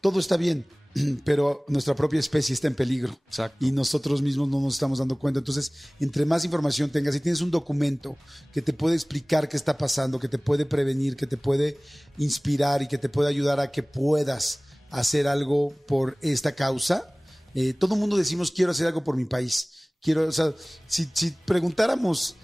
Todo está bien pero nuestra propia especie está en peligro. Y nosotros mismos no nos estamos dando cuenta. Entonces, entre más información tengas, si tienes un documento que te puede explicar qué está pasando, que te puede prevenir, que te puede inspirar y que te puede ayudar a que puedas hacer algo por esta causa, eh, todo el mundo decimos quiero hacer algo por mi país. Quiero, o sea, si, si preguntáramos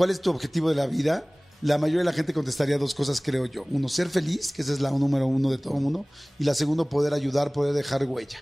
cuál es tu objetivo de la vida, la mayoría de la gente contestaría dos cosas, creo yo. Uno, ser feliz, que esa es la número uno de todo el mundo. Y la segunda, poder ayudar, poder dejar huella.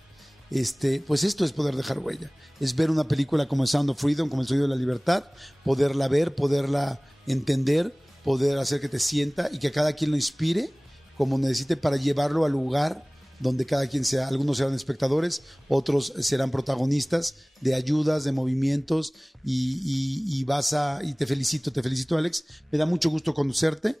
Este, pues esto es poder dejar huella. Es ver una película como Sound of Freedom, como El Sonido de la Libertad, poderla ver, poderla entender, poder hacer que te sienta y que cada quien lo inspire como necesite para llevarlo al lugar donde cada quien sea, algunos serán espectadores, otros serán protagonistas de ayudas, de movimientos y, vas a, y te felicito, te felicito Alex, me da mucho gusto conocerte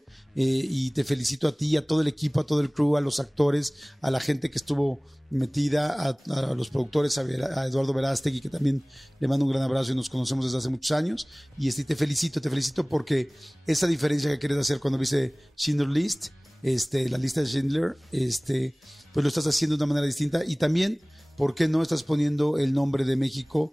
eh, y te felicito a ti, a todo el equipo, a todo el crew, a los actores, a la gente que estuvo metida, a, los productores, a, Eduardo Verástegui, que también le mando un gran abrazo y nos conocemos desde hace muchos años. Y este, te felicito, te felicito porque esa diferencia que quieres hacer cuando viste Schindler List, este, la lista de Schindler, este, pues lo estás haciendo de una manera distinta. Y también, ¿por qué no estás poniendo el nombre de México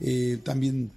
eh, también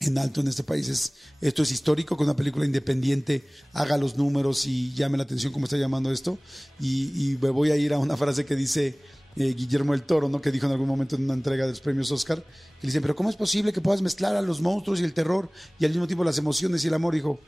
en alto en este país? esto es histórico, que una película independiente haga los números y llame la atención como está llamando esto. Y, me voy a ir a una frase que dice eh, Guillermo el Toro, ¿no? que dijo en algún momento en una entrega de los premios Oscar, que le dicen, pero ¿cómo es posible que puedas mezclar a los monstruos y el terror y al mismo tiempo las emociones y el amor? Dijo,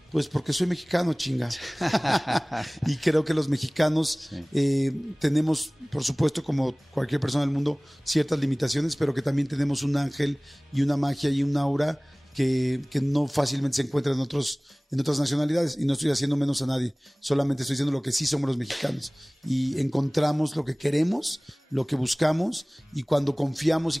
pues porque soy mexicano, chinga. y creo que los mexicanos eh, tenemos, por supuesto, como cualquier persona del mundo, ciertas limitaciones, pero que también tenemos un ángel y una magia y un aura que, no fácilmente se encuentra en, otros, en otras nacionalidades. Y no estoy haciendo menos a nadie, solamente estoy diciendo lo que sí somos los mexicanos. Y encontramos lo que queremos, lo que buscamos, y cuando confiamos y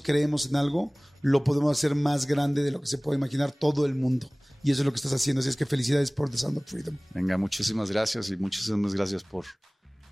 creemos en algo, lo podemos hacer más grande de lo que se puede imaginar todo el mundo y eso es lo que estás haciendo. Así es que felicidades por The Sound of Freedom. Venga, muchísimas gracias y muchísimas gracias por,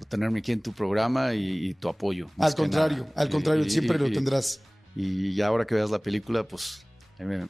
tenerme aquí en tu programa y, tu apoyo. Al contrario, al contrario, siempre lo tendrás. Y ahora que veas la película, pues me,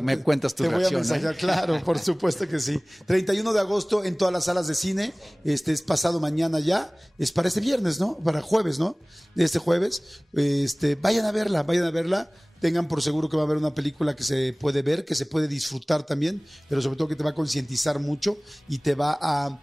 me, cuentas tu te voy a mensajear, ¿eh? claro, por supuesto que sí. 31 de agosto en todas las salas de cine. Este es pasado mañana ya. Es para este viernes, ¿no? Para jueves, ¿no? Este jueves. Este, vayan a verla, vayan a verla tengan por seguro que va a haber una película que se puede ver, que se puede disfrutar también, pero sobre todo que te va a concientizar mucho y te va a,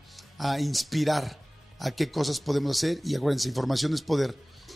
inspirar a qué cosas podemos hacer. Y acuérdense, información es poder.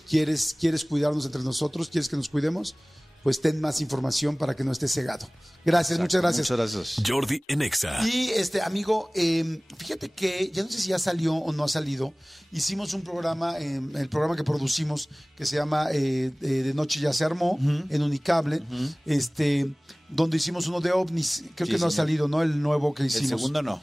¿Quieres, ¿Quieres cuidarnos entre nosotros? ¿Quieres que nos cuidemos? Pues ten más información para que no estés cegado. Gracias, muchas gracias. Muchas gracias. Jordi Enexa. Y este amigo, em, fíjate que ya no sé si ya salió o no ha salido. Hicimos un programa, em, el programa que producimos, que se llama eh, De Noche ya se armó, en Unicable, este, donde hicimos uno de ovnis. Creo que no ha salido, ¿no? El nuevo que hicimos. El segundo no.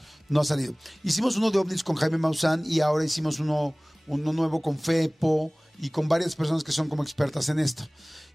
No ha salido. Hicimos uno de ovnis con Jaime Maussan y ahora hicimos uno, uno nuevo con Fepo y con varias personas que son como expertas en esto.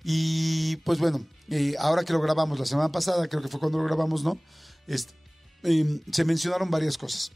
Y pues bueno, eh, ahora que lo grabamos la semana pasada, creo que fue cuando lo grabamos, ¿no? Em, se mencionaron varias cosas.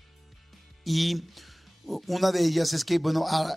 Y Una de ellas es que, bueno, a,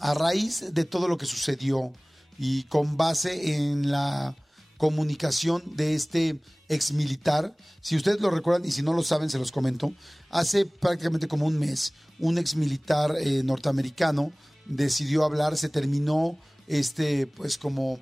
a raíz de todo lo que sucedió y con base en la comunicación de este ex militar, si ustedes lo recuerdan y si no lo saben, se los comento, hace prácticamente como un mes, un ex militar eh, norteamericano decidió hablar, se terminó este, pues como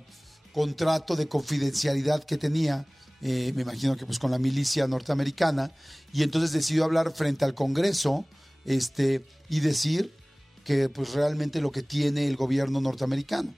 contrato de confidencialidad que tenía, eh, me imagino que pues con la milicia norteamericana, y entonces decidió hablar frente al Congreso este, y decir que pues realmente lo que tiene el gobierno norteamericano.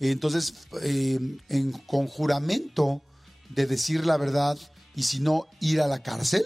Entonces, eh, en conjuramento de decir la verdad y si no ir a la cárcel,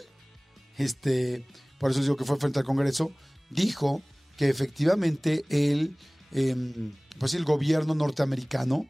este, por eso digo que fue frente al Congreso, dijo que efectivamente el, em, pues el gobierno norteamericano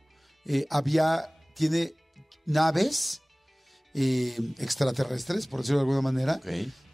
eh, había, tiene naves eh, extraterrestres, por decirlo de alguna manera,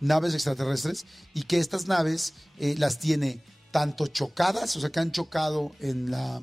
naves extraterrestres, y que estas naves eh, las tiene tanto chocadas, o sea, que han chocado en la,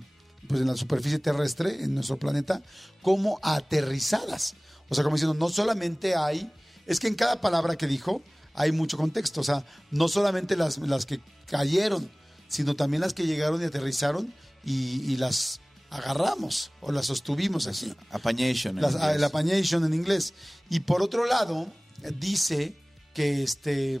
pues en la superficie terrestre, en nuestro planeta, como aterrizadas. O sea, como diciendo, no solamente hay, es que en cada palabra que dijo hay mucho contexto, o sea, no solamente las, las que cayeron, sino también las que llegaron y aterrizaron y, y las agarramos o las sostuvimos así. Apañation. en Las- ah, el apañation en inglés. Y por otro lado, dice que este,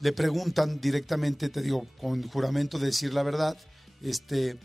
le preguntan directamente, te digo, con juramento de decir la verdad, este,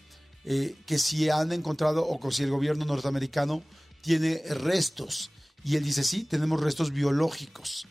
eh, que si han encontrado o que si el gobierno norteamericano tiene restos. Y él dice, sí, tenemos restos biológicos.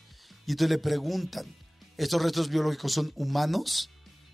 Y entonces le preguntan, ¿estos restos biológicos son humanos?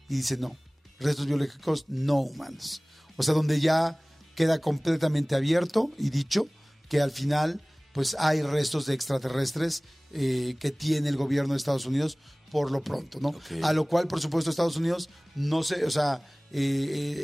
Y dice, no, restos biológicos no humanos. O sea, donde ya queda completamente abierto y dicho que al final pues hay restos de extraterrestres eh, que tiene el gobierno de Estados Unidos por lo pronto, ¿no? A lo cual, por supuesto, Estados Unidos no sé, o sea, eh,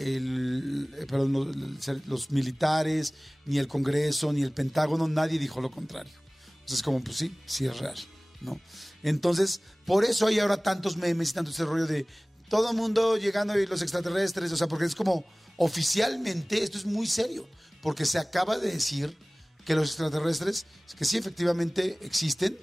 eh, el- eh, perdón, los, los militares, ni el Congreso, ni el Pentágono, nadie dijo lo contrario. Entonces, es como, pues sí, sí es real, ¿no? Entonces, por eso hay ahora tantos memes y tanto ese rollo de todo el mundo llegando y los extraterrestres, o sea, porque es como, oficialmente, esto es muy serio, porque se acaba de decir que los extraterrestres, que sí efectivamente existen,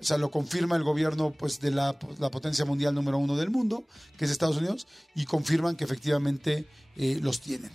o sea, lo confirma el gobierno pues, de la, la potencia mundial número uno del mundo, que es Estados Unidos, y confirman que efectivamente eh, los tienen.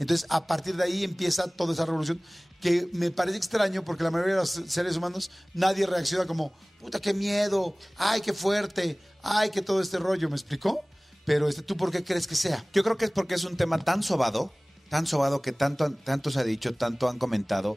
Entonces, a partir de ahí empieza toda esa revolución que me parece extraño porque la mayoría de los seres humanos nadie reacciona como, puta, qué miedo, ay, qué fuerte, ay, qué todo este rollo, ¿me explicó? Pero este, ¿tú por qué crees que sea? Yo creo que es porque es un tema tan sobado, tan sobado que tanto, tanto se ha dicho, tanto han comentado,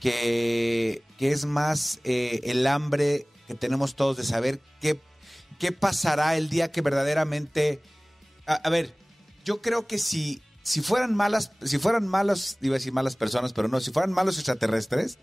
que, que es más eh, el hambre que tenemos todos de saber qué, qué pasará el día que verdaderamente... A, a ver, yo creo que si, si fueran malas, si fueran malos, iba a decir malas personas, pero no, si fueran malos extraterrestres,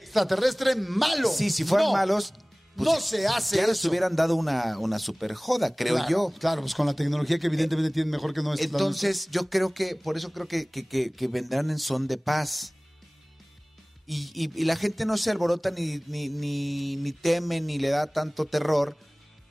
Extraterrestre malo. sí, si fueran No, malos, pues no se hace ya eso. les hubieran dado una, una super joda, creo Claro, yo. Claro, pues con la tecnología que evidentemente tienen mejor que nuestra. la Entonces, yo creo que, por eso creo que, que- que- que vendrán en son de paz. Y, y- y la gente no se alborota ni, ni, ni, ni teme ni le da tanto terror,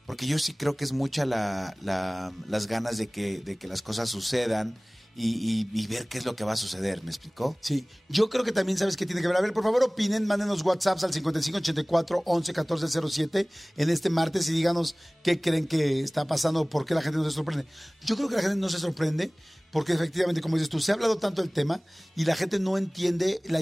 porque yo sí creo que es mucha la, la- las ganas de que, de que las cosas sucedan y, y- y ver qué es lo que va a suceder, ¿me explicó? Sí, yo creo que también sabes qué tiene que ver. A ver, por favor, opinen, mándenos WhatsApps al 5584 11 14 07 en este martes y díganos qué creen que está pasando, por qué la gente no se sorprende. Yo creo que la gente no se sorprende porque efectivamente, como dices tú, se ha hablado tanto del tema y la gente no entiende la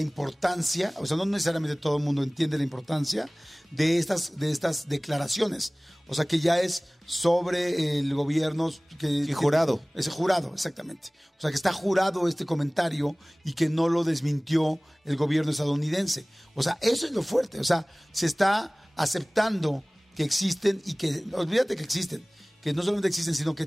importancia, o sea, no necesariamente todo el mundo entiende la importancia de estas, de estas declaraciones. O sea, que ya es sobre el gobierno que... Sí, jurado. Ese jurado, exactamente. O sea, que está jurado este comentario y que no lo desmintió el gobierno estadounidense. O sea, eso es lo fuerte. O sea, se está aceptando que existen y que, olvídate que existen, que no solamente existen, sino que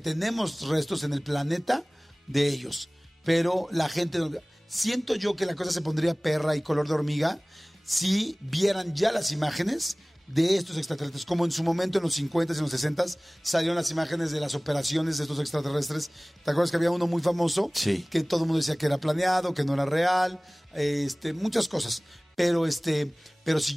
tenemos restos en el planeta de ellos. Pero la gente, no- siento yo que la cosa se pondría perra y color de hormiga si vieran ya las imágenes de estos extraterrestres, como en su momento en los 50s y en los 60s salieron las imágenes de las operaciones de estos extraterrestres. ¿Te acuerdas que había uno muy famoso? Sí. Que todo el mundo decía que era planeado, que no era real, este, muchas cosas. Pero este, pero si,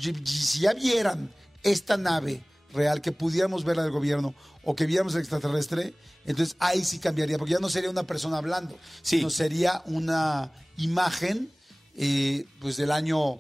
si ya vieran esta nave real, que pudiéramos verla del gobierno o que viéramos el extraterrestre, entonces ahí sí cambiaría, porque ya no sería una persona hablando, Sí. sino sería una imagen eh, pues del año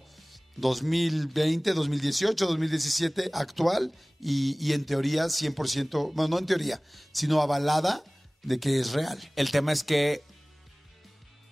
2020, 2018, 2017, actual y, y en teoría 100%, bueno, no en teoría, sino avalada de que es real. El tema es que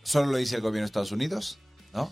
solo lo dice el gobierno de Estados Unidos, ¿no?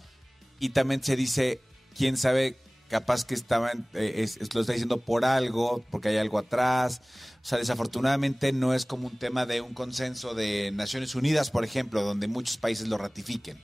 Y también se dice, quién sabe, capaz que estaban, eh, lo está diciendo por algo, porque hay algo atrás. O sea, desafortunadamente no es como un tema de un consenso de Naciones Unidas, por ejemplo, donde muchos países lo ratifiquen.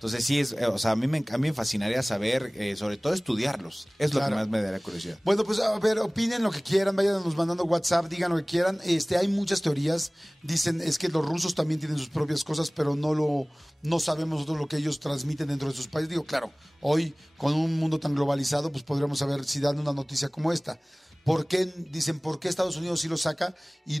Entonces sí, es, eh, o sea, a mí me, a mí me fascinaría saber, eh, sobre todo estudiarlos. Es lo que más me daría curiosidad. Bueno, pues a ver, opinen lo que quieran, vayan mandando WhatsApp, digan lo que quieran. Este, hay muchas teorías. Dicen es que los rusos también tienen sus propias cosas, pero no lo, no sabemos nosotros lo que ellos transmiten dentro de sus países. Digo, claro, hoy con un mundo tan globalizado, pues podríamos saber si dan una noticia como esta. ¿Por qué dicen por qué Estados Unidos sí lo saca y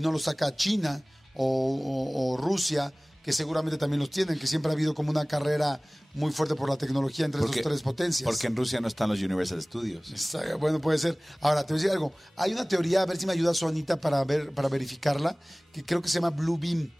no lo saca China o, o- o Rusia? Que seguramente también los tienen, que siempre ha habido como una carrera muy fuerte por la tecnología entre Porque- estas tres potencias. Porque en Rusia no están los Universal Studios. Está- Bueno, puede ser. Ahora, te voy a decir algo. Hay una teoría, a ver si me ayuda Sonita para ver, para verificarla, que creo que se llama Blue Beam.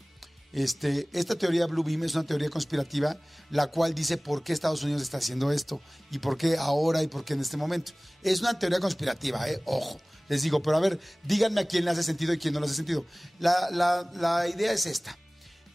Este, esta teoría Blue Beam es una teoría conspirativa, la cual dice por qué Estados Unidos está haciendo esto, y por qué ahora y por qué en este momento. Es una teoría conspirativa, ¿eh? ojo. Les digo, pero a ver, díganme a quién le hace sentido y quién no le hace sentido. La, la- la idea es esta.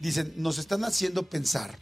Dicen, nos están haciendo pensar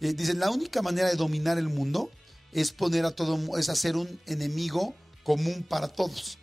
eh, dicen, la única manera de dominar el mundo es poner a todo, es hacer un enemigo común para todos.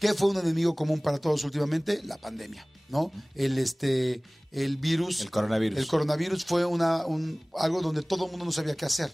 ¿Qué fue un enemigo común para todos últimamente? La pandemia, ¿no? El, este, el virus. El coronavirus. El coronavirus fue una, un- algo donde todo el mundo no sabía qué hacer.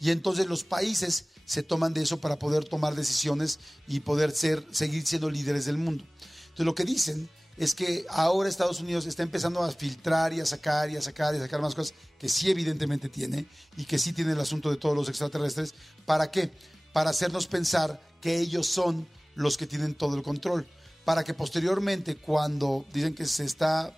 Y entonces los países se toman de eso para poder tomar decisiones y poder ser, seguir siendo líderes del mundo. Entonces lo que dicen es que ahora Estados Unidos está empezando a filtrar y a sacar y a sacar y a sacar más cosas que sí evidentemente tiene y que sí tiene el asunto de todos los extraterrestres. ¿Para qué? Para hacernos pensar que ellos son los que tienen todo el control. Para que posteriormente, cuando dicen que se está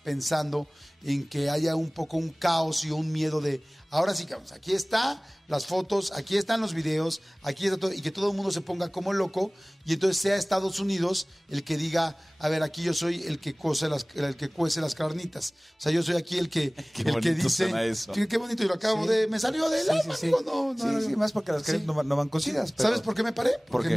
pensando en que haya un poco un caos y un miedo de, ahora sí, cabrón, aquí está las fotos, aquí están los videos, aquí está todo, y que todo el mundo se ponga como loco, y entonces sea Estados Unidos el que diga, a ver, aquí yo soy el que cose las, el que cuece las carnitas. O sea, yo soy aquí el que, Qué el que dice, suena eso. Sí, qué bonito, y lo acabo Sí. de, me salió del Sí, alma, sí, sí. amigo, no, no, Sí, no, más porque las carnes no van- no van cocidas, pero- ¿Sabes por qué me paré? ¿Por Porque qué?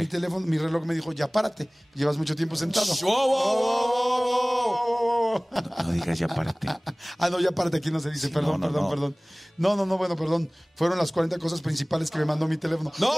mi teléfono, mi reloj me dijo, ya párate, llevas mucho tiempo sentado. No digas ya párate. Ah, no, ya párate, aquí no se dice, perdón, no, no, perdón, perdón. No, no, no, bueno, perdón. Fueron las 40 cosas principales que me mandó mi teléfono. ¡No!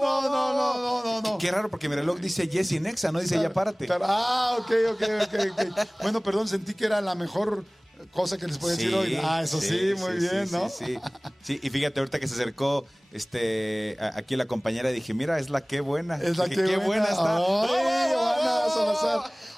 no, no, no, no, no, no. Qué raro porque mi reloj dice Jesse Nexa, no dice ya párate. Claro. Ah, ok, ok, ok, ok. Bueno, perdón, sentí que era la mejor cosa que les podía decir hoy. Ah, eso sí, muy bien, sí, ¿no? Sí, sí. Sí, y fíjate, ahorita que se acercó este a- aquí la compañera, dije, mira, es la que buena. Es la Dije, que qué buena, está. Ay.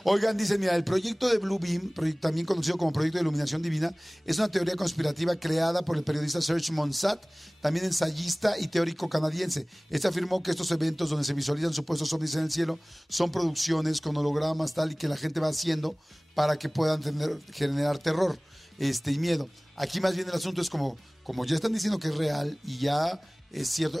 Oigan, dicen, mira, el proyecto de Blue Beam, también conocido como Proyecto de Iluminación Divina, es una teoría conspirativa creada por el periodista Serge Monsat, también ensayista y teórico canadiense. Este afirmó que estos eventos donde se visualizan supuestos ovnis en el cielo son producciones con hologramas tal y que la gente va haciendo para que puedan tener- generar terror este, y miedo. Aquí más bien el asunto es como, como ya están diciendo que es real y ya es cierto,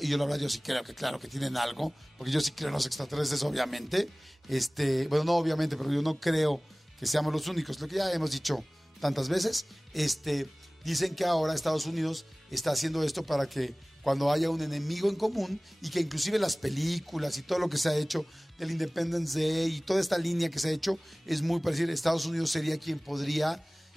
y yo la verdad yo sí creo que claro que tienen algo, porque yo sí creo en los extraterrestres, obviamente. Este, bueno, no obviamente, pero yo no creo que seamos los únicos, lo que ya hemos dicho tantas veces. Este, dicen que ahora Estados Unidos está haciendo esto para que cuando haya un enemigo en común y que inclusive las películas y todo lo que se ha hecho del Independence Day y toda esta línea que se ha hecho es muy parecida. Estados Unidos sería quien podría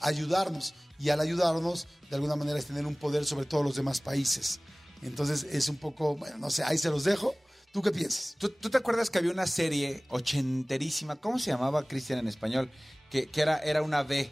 ayudarnos y al ayudarnos de alguna manera es tener un poder sobre todos los demás países. Entonces es un poco, bueno, no sé, ahí se los dejo. ¿Tú qué piensas? ¿Tú, tú te acuerdas que había una serie ochenterísima? ¿Cómo se llamaba Cristian en español? Que, que era, era una B,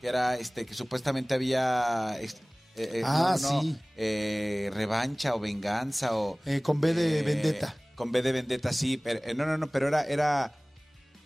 que era este, que supuestamente había eh, eh, Ah, sí. eh, revancha o venganza o Eh, con B de vendetta. Con B de vendetta, sí, pero no, no, no, pero era, era,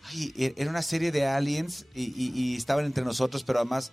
ay, e- era una serie de aliens y, y- y estaban entre nosotros, pero además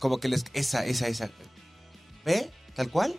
como que les, esa, esa, esa, ¿B? ¿Tal cual?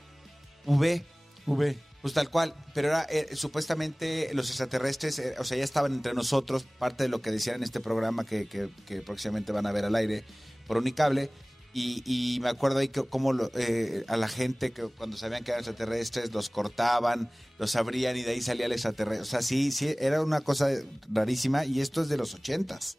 V. V. Pues tal cual, pero era eh, supuestamente los extraterrestres, eh, o sea, ya estaban entre nosotros, parte de lo que decían en este programa que, que- que próximamente van a ver al aire por Unicable. Y, y me acuerdo ahí que cómo lo- eh, a la gente que cuando sabían que eran extraterrestres los cortaban, los abrían y de ahí salía el extraterrestre. O sea, sí, sí, era una cosa rarísima y esto es de los ochentas.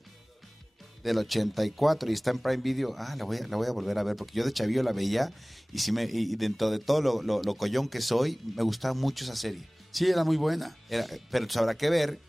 Del 84 y está en Prime Video. Ah, la voy a, la voy a volver a ver porque yo de chavillo la veía y, sí me, y dentro de todo lo, lo, lo collón que soy, me gustaba mucho esa serie. Sí, era muy buena. Era- pero pues habrá que ver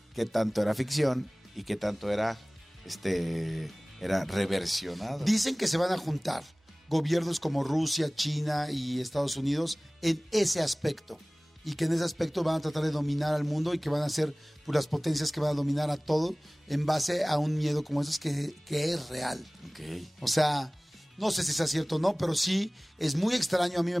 qué tanto era ficción y qué tanto era este era reversionado. Dicen que se van a juntar gobiernos como Rusia, China y Estados Unidos en ese aspecto. Y que en ese aspecto van a tratar de dominar al mundo y que van a ser las potencias que van a dominar a todo en base a un miedo como esos que, que es real. Ok. O sea, no sé si sea cierto o no, pero sí es muy extraño, a mí me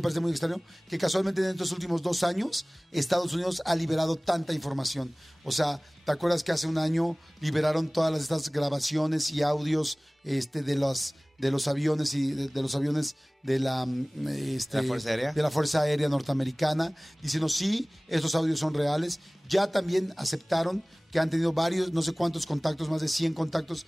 parece muy extraño, que casualmente en estos últimos dos años Estados Unidos ha liberado tanta información. O sea, ¿te acuerdas que hace un año liberaron todas las, estas grabaciones y audios este, de, los, de los aviones y de, de los aviones de la, mm, este, ¿De la Fuerza Aérea? de la Fuerza Aérea Norteamericana, diciendo sí, estos audios son reales. Ya también aceptaron que han tenido varios, no sé cuántos contactos, más de 100 contactos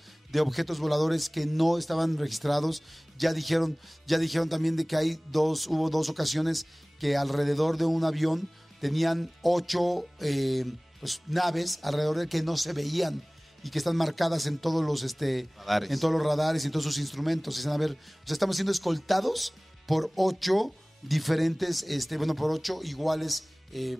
de objetos voladores que no estaban registrados. Ya dijeron, ya dijeron también de que hay dos, hubo dos ocasiones que alrededor de un avión tenían ocho eh, pues, naves alrededor de que no se veían y que están marcadas en todos los este Radares. en todos los radares y en todos sus instrumentos. Dicen, a ver, o sea, estamos siendo escoltados por ocho diferentes, este, bueno, por ocho iguales eh,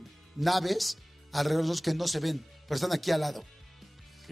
naves alrededor de los que no se ven, pero están aquí al lado.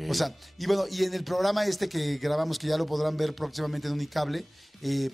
O sea, y bueno, y en el programa este que grabamos, que ya lo podrán ver próximamente en Unicable, eh,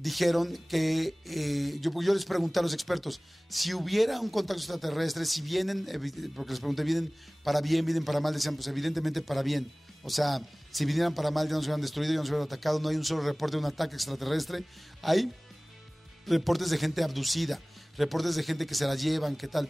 dijeron que eh, yo, yo les pregunté a los expertos, si hubiera un contacto extraterrestre, si vienen, porque les pregunté, ¿vienen para bien, vienen para mal? Decían, pues evidentemente para bien. O sea, si vinieran para mal ya nos hubieran destruido, ya nos hubieran atacado, no hay un solo reporte de un ataque extraterrestre. Hay reportes de gente abducida, reportes de gente que se la llevan, ¿qué tal?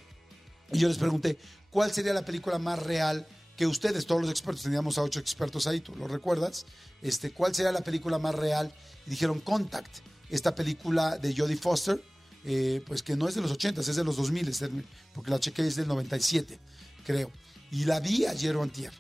Y yo les pregunté, ¿cuál sería la película más real que ustedes, todos los expertos, teníamos a ocho expertos ahí, tú lo recuerdas? Este, ¿Cuál sería la película más real? Y dijeron Contact, esta película de Jodie Foster, eh, pues que no es de los 80, es de los 2000, es del- porque la chequé es del 97, creo. Y la vi ayer o antier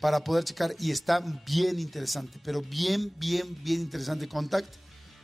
para poder checar y está bien interesante, pero bien, bien, bien interesante Contact.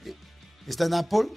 Eh, Está en Apple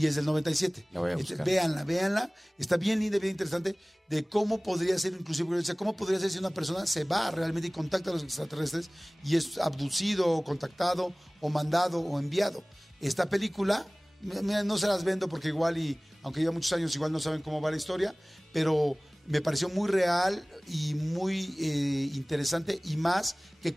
y es del 97. La voy a Este, buscar. véanla, véanla. Está bien linda, bien interesante de cómo podría ser, inclusive, o sea, cómo podría ser si una persona se va realmente y contacta a los extraterrestres y es abducido o contactado o mandado o enviado. Esta película, mira, no se las vendo porque igual y, aunque lleva muchos años, igual no saben cómo va la historia, pero me pareció muy real y muy eh, interesante y más que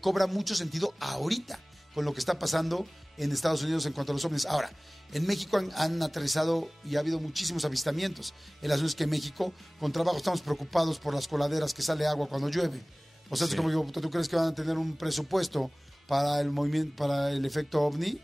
cobra mucho sentido ahorita con lo que está pasando en Estados Unidos en cuanto a los ovnis. Ahora, en México han, han aterrizado y ha habido muchísimos avistamientos. El asunto es que en México, con trabajo, estamos preocupados por las coladeras que sale agua cuando llueve. O sea, es como digo, ¿tú crees que van a tener un presupuesto para el movimiento, para el efecto ovni?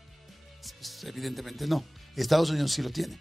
Pues, evidentemente no. Estados Unidos sí lo tiene.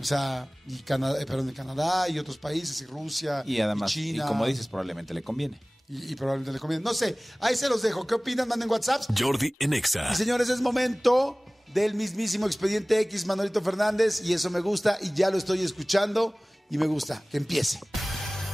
O sea, y Canadá, eh, perdón, y Canadá y otros países, y Rusia, Y además, y, China. como dices, probablemente le conviene. Y, y probablemente le conviene. No sé, ahí se los dejo. ¿Qué opinan? Manden WhatsApp. Jordi en Exa. Y señores, es momento del mismísimo expediente X Manolito Fernández y eso me gusta y ya lo estoy escuchando y me gusta que empiece.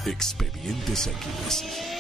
Expedientes X.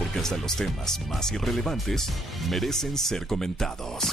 Porque hasta los temas más irrelevantes merecen ser comentados.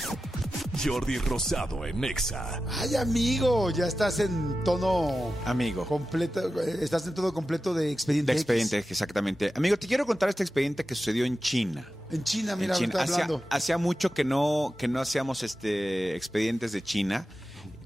Jordi Rosado en Exa. Ay, amigo, ya estás en tono Amigo. completo, estás en todo completo de expediente De X. expediente, exactamente. Amigo, te quiero contar este expediente que sucedió en China. En China, En mira, me China. hablando. hacía mucho que no, que no hacíamos este expedientes de China.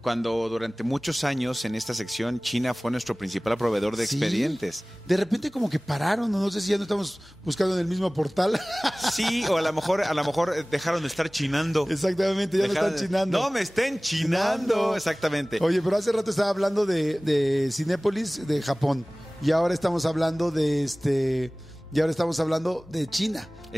Cuando durante muchos años en esta sección China fue nuestro principal proveedor de Sí. expedientes. De repente como que pararon, no, No sé si ya no estamos buscando en el mismo portal. Sí, o a lo mejor, a lo mejor eh, dejaron de estar chinando. Exactamente, ya no Dejaron están de- chinando. No, me estén chinando. Chinando. Exactamente. Oye, pero hace rato estaba hablando de, de Cinépolis, de Japón. Y ahora estamos hablando de este. Y ahora estamos hablando de China. O sea que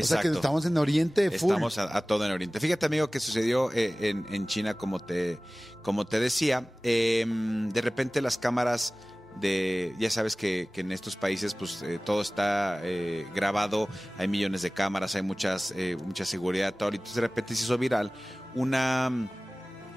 Exacto. estamos en Oriente full. Estamos a, a todo en Oriente. Fíjate, amigo, que sucedió eh, en, en China, como te, como te decía. eh, de repente las cámaras de, ya sabes que, que en estos países pues eh, todo está eh, grabado, hay millones de cámaras, hay muchas, eh, mucha seguridad, todo. Y de repente se hizo viral una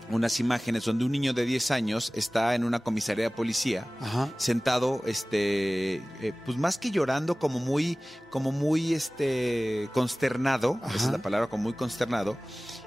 unas imágenes donde un niño de 10 años está en una comisaría de policía Ajá. sentado, este, eh, pues más que llorando, como muy, como muy, este, consternado, Ajá. esa es la palabra, como muy consternado,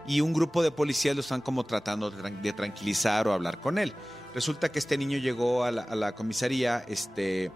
y un grupo de policías lo están como tratando de, tran- de tranquilizar o hablar con él. Resulta que este niño llegó a la, a la comisaría, este,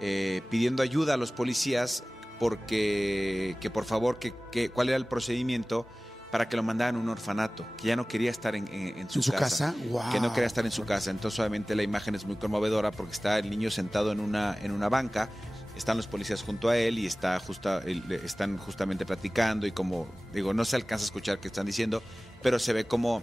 eh, pidiendo ayuda a los policías porque que por favor, que, que- cuál era el procedimiento para que lo mandaran a un orfanato, que ya no quería estar en, en- en su, ¿En su casa? Guau. que no quería estar en su casa. Entonces obviamente la imagen es muy conmovedora porque está el niño sentado en una, en una banca, están los policías junto a él y está justa, están justamente platicando y como digo, no se alcanza a escuchar qué están diciendo, pero se ve como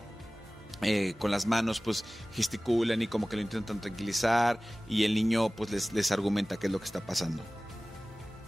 eh, con las manos pues gesticulan y como que lo intentan tranquilizar y el niño pues les, les argumenta qué es lo que está pasando.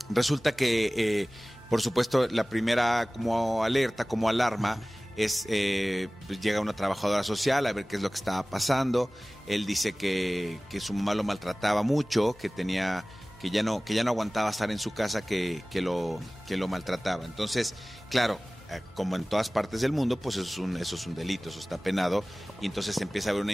Resulta que, eh, por supuesto, la primera como alerta, como alarma, es eh, pues llega una trabajadora social a ver qué es lo que estaba pasando. Él dice que, que su mamá lo maltrataba mucho, que tenía que ya no que ya no aguantaba estar en su casa, que, que lo que lo maltrataba. Entonces, claro, eh, como en todas partes del mundo, pues eso es un eso es un delito, eso está penado y entonces empieza a haber una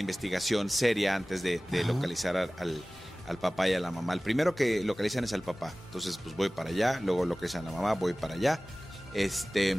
investigación seria antes de, de localizar al, al al papá y a la mamá. El primero que localizan es al papá. Entonces, pues voy para allá, luego localizan a la mamá, voy para allá. Este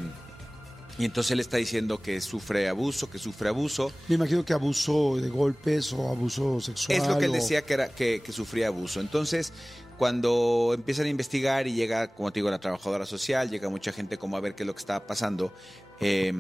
y entonces él está diciendo que sufre abuso, que sufre abuso. Me imagino que abuso de golpes o abuso sexual. Es lo que él o- decía que era que, que sufría abuso. Entonces, cuando empiezan a investigar y llega, como te digo, la trabajadora social, llega mucha gente como a ver qué es lo que estaba pasando. eh,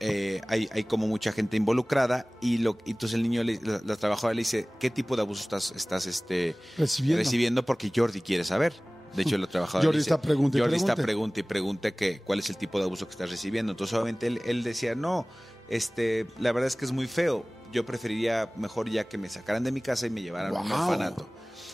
eh, hay, hay como mucha gente involucrada y, lo, y entonces el niño, le- la, la trabajadora le dice, ¿qué tipo de abuso estás, estás este, Recibiendo. recibiendo? Porque Jordi quiere saber. De hecho, la trabajadora Jordi dice- está pregunta y Jordi está pregunte. pregunta y pregunta que, cuál es el tipo de abuso que estás recibiendo. Entonces, obviamente, él, él decía, no, este, la verdad es que es muy feo. Yo preferiría mejor ya que me sacaran de mi casa y me llevaran a un orfanato.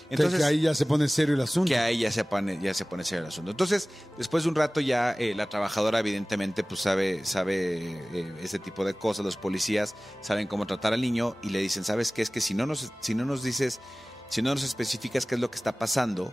Entonces, que ahí ya se pone serio el asunto. que ahí ya se pone, ya se pone serio el asunto. Entonces, después de un rato ya eh, la trabajadora evidentemente pues sabe, sabe eh, ese tipo de cosas, los policías saben cómo tratar al niño y le dicen, ¿sabes qué? Es que si no nos, si no nos dices, si no nos especificas qué es lo que está pasando,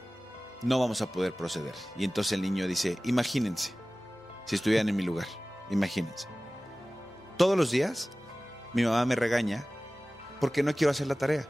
no vamos a poder proceder. Y entonces el niño dice, imagínense, si estuvieran en mi lugar, imagínense. Todos los días mi mamá me regaña porque no quiero hacer la tarea.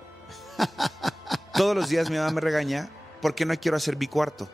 Todos los días mi mamá me regaña porque no quiero hacer mi cuarto.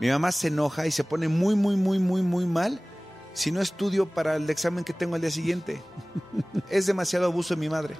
Mi mamá se enoja y se pone muy, muy, muy, muy, muy mal si no estudio para el examen que tengo al día siguiente. Es demasiado abuso de mi madre.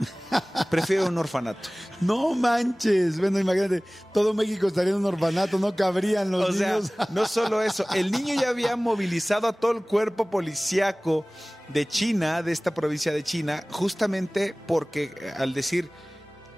Prefiero un orfanato. No manches. Bueno, imagínate, todo México estaría en un orfanato, no cabrían los O sea, niños. no solo eso, el niño ya había movilizado a todo el cuerpo policíaco de China, de esta provincia de China, justamente porque eh, al decir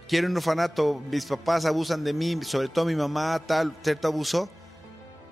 quiero un orfanato, mis papás abusan de mí, sobre todo mi mamá, tal, cierto abuso,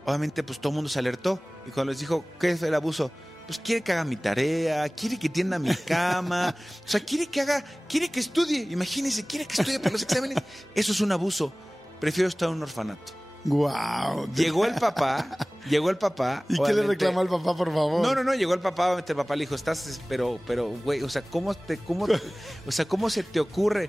obviamente pues todo el mundo se alertó. Y cuando les dijo, ¿qué es el abuso? Pues quiere que haga mi tarea, quiere que tienda mi cama, o sea, quiere que haga, quiere que estudie, imagínense, quiere que estudie para los exámenes. Eso es un abuso. Prefiero estar en un orfanato. Guau. Llegó el papá, llegó el papá. ¿Y qué le reclamó al papá, por favor? No, no, no, llegó el papá, obviamente el papá le dijo, estás, pero, pero, güey, o sea, ¿cómo te, cómo, o sea, cómo se te ocurre?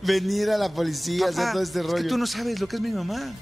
Venir a la policía, hacer Papá, todo este es rollo. que tú no sabes lo que es mi mamá.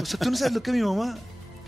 O sea, tú no sabes lo que es mi mamá.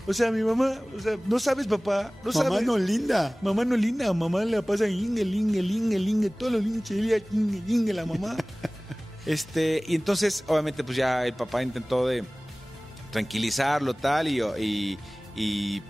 O sea, mi mamá, o sea, no sabes, papá, no Mamá sabes. no linda. Mamá no linda, mamá le pasa inge, linge, linge, linge, todos los linches, inge, inge, la mamá. Este, y entonces, obviamente, pues ya el papá intentó de tranquilizarlo, tal, y, y, y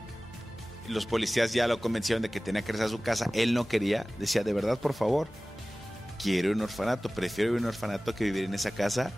los policías ya lo convencieron de que tenía que regresar a su casa. Él no quería, decía, de verdad, por favor, quiero un orfanato, prefiero ir a un orfanato que vivir en esa casa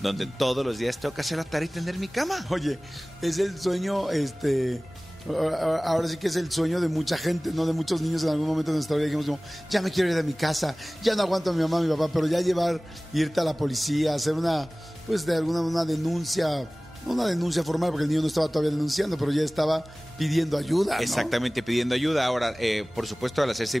donde todos los días tengo que hacer la tarea y tender mi cama. Oye, es el sueño, este. ahora- Ahora sí que es el sueño de mucha gente, no de muchos niños en algún momento de nuestra vida. Dijimos como, ya me quiero ir de mi casa, ya no aguanto a mi mamá, a mi papá, pero ya llevar, irte a la policía, hacer una, pues de alguna una denuncia, no una denuncia formal, porque el niño no estaba todavía denunciando, pero ya estaba pidiendo ayuda. ¿no? Exactamente, pidiendo ayuda. Ahora, eh, por supuesto, al hacerse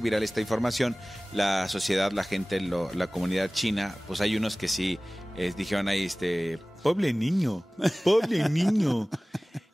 viral esta información, la sociedad, la gente, lo- la comunidad china, pues hay unos que sí eh, dijeron ahí, este, pobre niño, pobre niño.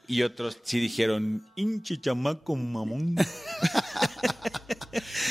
Y otros sí dijeron, hinche chamaco mamón.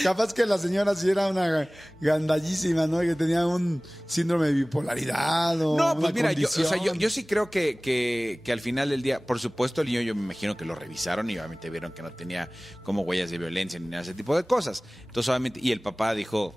Capaz que la señora sí era una gandallísima, ¿no? Que tenía un síndrome de bipolaridad o No, pues una mira, yo, o sea, yo, yo sí creo que, que, que al final del día, por supuesto, el niño yo me imagino que lo revisaron y obviamente vieron que no tenía como huellas de violencia ni nada de ese tipo de cosas. Entonces, obviamente, y el papá dijo,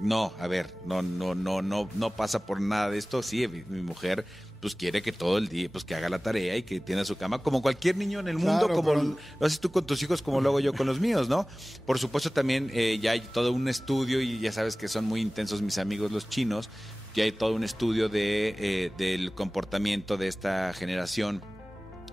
no, a ver, no, no, no, no, no pasa por nada de esto. Sí, mi mujer pues quiere que todo el día, pues que haga la tarea y que tienda su cama, como cualquier niño en el mundo, Claro, como pero- lo haces tú con tus hijos, como lo hago yo con los míos, ¿no? Por supuesto también eh, ya hay todo un estudio y ya sabes que son muy intensos mis amigos los chinos, ya hay todo un estudio de, eh, del comportamiento de esta generación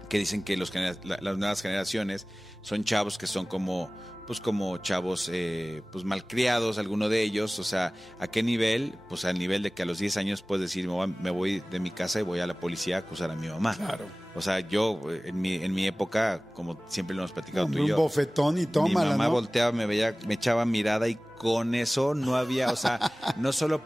que dicen que los las nuevas generaciones son chavos que son como pues como chavos eh, pues malcriados, alguno de ellos, o sea, ¿a qué nivel? Pues al nivel de que a los 10 años puedes decir, me voy, de mi casa y voy a la policía a acusar a mi mamá. Claro. O sea, yo eh, en mi, en mi época, como siempre lo hemos platicado tú y un yo, bofetón y mi tómala, mamá ¿no? volteaba, me veía, me echaba mirada y con eso no había, o sea, no solo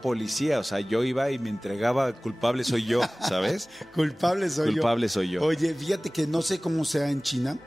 policía, o sea, yo iba y me entregaba, culpable soy yo, ¿sabes? Culpable soy Culpable yo. soy yo. Oye, fíjate que no sé cómo sea en China,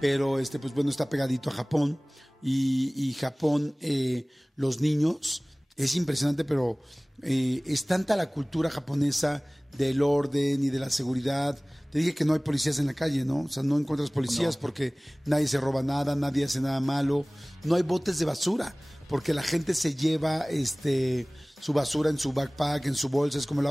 pero este, pues bueno, está pegadito a Japón. Y, y Japón, eh, los niños, es impresionante, pero eh, es tanta la cultura japonesa del orden y de la seguridad. Te dije que no hay policías en la calle, ¿no? O sea, no encuentras policías porque nadie se roba nada, nadie hace nada malo. No hay botes de basura porque la gente se lleva este su basura en su backpack, en su bolsa. Es como la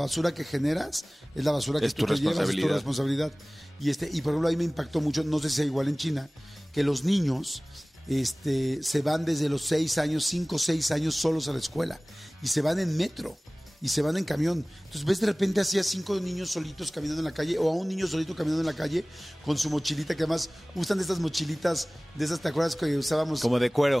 basura que generas, es la basura que Es tú te llevas, es tu responsabilidad. Y, este, y por ejemplo, ahí me impactó mucho, no sé si sea igual en China, que los niños este, se van desde los 6 años, 5 o 6 años solos a la escuela. Y se van en metro. Y se van en camión. Entonces ves de repente así a cinco niños solitos caminando en la calle o a un niño solito caminando en la calle con su mochilita, que además usan de estas mochilitas, de esas, ¿te acuerdas que usábamos? Como de cuero.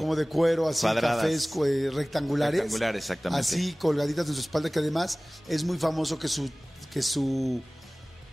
Como de cuero, así Cuadradas. cafés eh, rectangulares. Rectangulares, exactamente. Así colgaditas en su espalda, que además es muy famoso que su, que su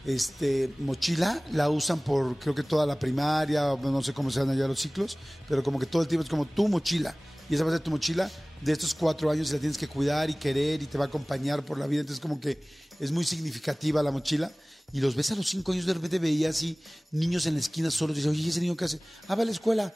este, mochila la usan por creo que toda la primaria, no sé cómo se dan allá los ciclos, pero como que todo el tiempo es como tu mochila. Y esa va a ser tu mochila de estos cuatro años y la tienes que cuidar y querer y te va a acompañar por la vida. Entonces como que es muy significativa la mochila. Y los ves a los cinco años, de repente veía así niños en la esquina solos. Dice, oye, ¿y ese niño qué hace? Ah, va a la escuela.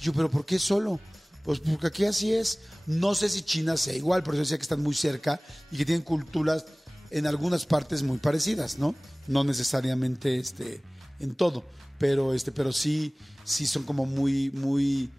Yo, ¿pero por qué solo? Pues porque aquí así es. No sé si China sea igual, por eso decía que están muy cerca y que tienen culturas en algunas partes muy parecidas, ¿no? No necesariamente este, en todo, pero, este, pero sí, sí son como muy, muy,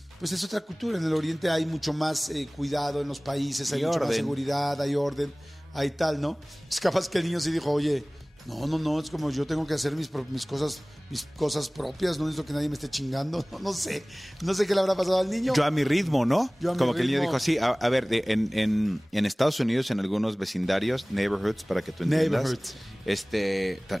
pues es otra cultura. En el Oriente hay mucho más eh, cuidado en los países, hay Y mucho más seguridad, hay orden, hay tal, ¿no? Es capaz que el niño sí dijo, oye, no, no, no, es como yo tengo que hacer mis, mis cosas, mis cosas propias, no necesito que nadie me esté chingando, no, no sé, no sé qué le habrá pasado al niño. Yo a mi ritmo, ¿no? Yo a mi Como que el niño dijo así, a, a ver, de- en, en, en Estados Unidos, en algunos vecindarios, neighborhoods, para que tú entiendas, este, ta-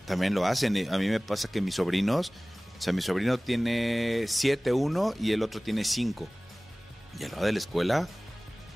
también lo hacen. A mí me pasa que mis sobrinos, o sea, mi sobrino tiene 7, uno y el otro tiene 5. Y a la hora de la escuela,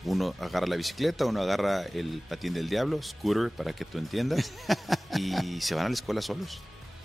uno agarra la bicicleta, uno agarra el patín del diablo, scooter, para que tú entiendas, y se van a la escuela solos.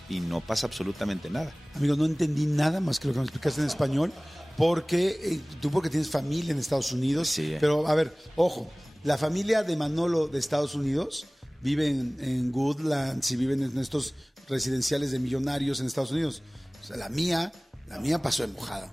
Y no pasa absolutamente nada. Amigo, no entendí nada más que lo que me explicaste en español, porque eh, tú porque tienes familia en Estados Unidos, Sí. pero a ver, ojo, la familia de Manolo de Estados Unidos vive en, en Woodlands y viven en estos residenciales de millonarios en Estados Unidos. O sea, la mía, la mía pasó de mojada.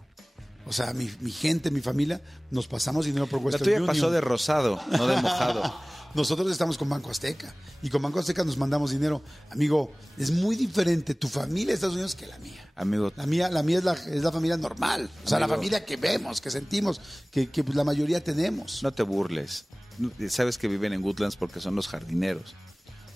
O sea, mi, mi gente, mi familia, nos pasamos dinero por La Western tuya Union. pasó de rosado, no de mojado. Nosotros estamos con Banco Azteca y con Banco Azteca nos mandamos dinero. Amigo, es muy diferente tu familia de Estados Unidos que la mía. Amigo, La mía, la mía es, la, es la familia normal. O sea, la familia que vemos, que sentimos, que, que pues, la mayoría tenemos. No te burles. No- Sabes que viven en Woodlands porque son los jardineros.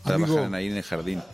Amigo. Trabajan ahí en el jardín.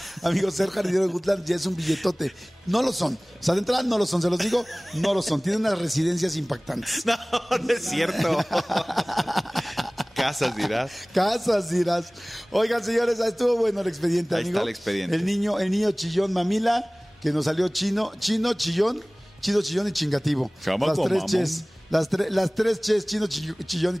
Amigo, ser jardinero de Woodland ya es un billetote. No lo son. O sea, de entrada no lo son, se los digo, no lo son. Tienen unas residencias impactantes. No, no es cierto. Casas dirás. Casas, dirás. Oigan, señores, estuvo bueno el expediente, Ahí amigo. está el expediente. El niño, el niño chillón mamila, que nos salió chino, chino, chillón, chido, chillón y chingativo. Las tres ches, las, tre- las tres ches, chino, chi- chillón y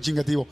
chingativo.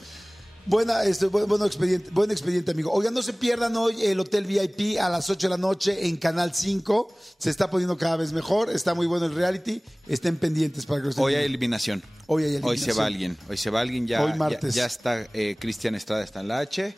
Buena, este, buen, bueno expediente, buen expediente, amigo. Oigan, no se pierdan hoy el Hotel VIP a las 8 de la noche en Canal 5. Se está poniendo cada vez mejor. Está muy bueno el reality. Estén pendientes para que lo estén Hoy hay eliminación. Hoy hay Hoy eliminación. se va alguien. Hoy se va alguien. Ya, Hoy martes. Ya, está eh, Cristian Estrada está en la H.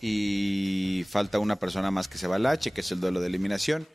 Y falta una persona más que se va a la H, que es el duelo de eliminación.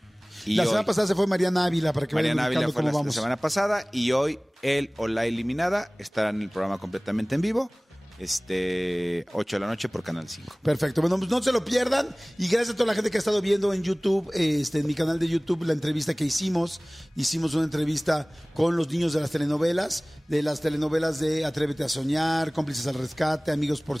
Y La hoy- semana pasada se fue Mariana Ávila para que Mariana Ávila fue la, vamos. semana pasada y hoy él o la eliminada estarán en el programa completamente en vivo. Este 8 de la noche por Canal 5. Perfecto, bueno, pues no se lo pierdan y gracias a toda la gente que ha estado viendo en YouTube, este, en mi canal de YouTube, la entrevista que hicimos. Hicimos una entrevista con los niños de las telenovelas, de las telenovelas de Atrévete a Soñar, Cómplices al Rescate, Amigos por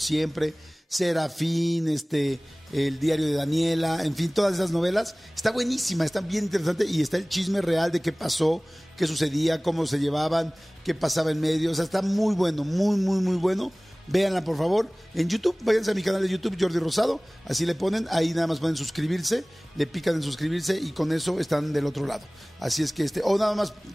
Siempre, Serafín, este, El Diario de Daniela, en fin, todas esas novelas. Está buenísima, está bien interesante y está el chisme real de qué pasó, qué sucedía, cómo se llevaban, qué pasaba en medio. O sea, está muy bueno, muy, muy, muy bueno Véanla, por favor. En YouTube, váyanse a mi canal de YouTube, Jordi Rosado. Así le ponen, ahí nada más pueden suscribirse, le pican en suscribirse y con eso están del otro lado. Así es que este, o nada más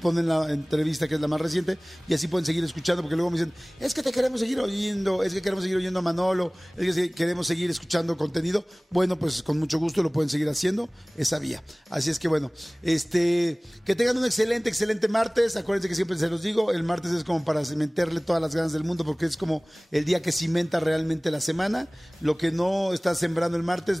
ponen la entrevista que es la más reciente y así pueden seguir escuchando porque luego me dicen, es que te queremos seguir oyendo, es que queremos seguir oyendo a Manolo, es que queremos seguir escuchando contenido. Bueno, pues con mucho gusto lo pueden seguir haciendo esa vía. Así es que bueno, este, que tengan un excelente, excelente martes. Acuérdense que siempre se los digo, el martes es como para meterle todas las ganas del mundo porque es como el día que cimenta realmente la semana. Lo que no estás sembrando el martes,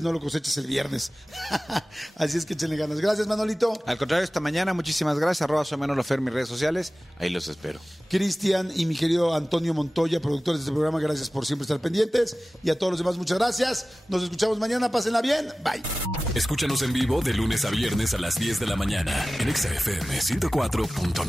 no lo cosechas el viernes. Así es que échenle ganas. Gracias, Manolito. Al contrario, esta mañana, muchísimas gracias. Arroba soy Manolo Fer, mis redes sociales. Ahí los espero. Cristian y mi querido Antonio Montoya, productores de este programa, gracias por siempre estar pendientes. Y a todos los demás, muchas gracias. Nos escuchamos mañana. Pásenla bien. Bye. Escúchanos en vivo de lunes a viernes a las 10 de la mañana en XFM 104.9.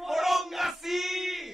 ¡Moronga, sí!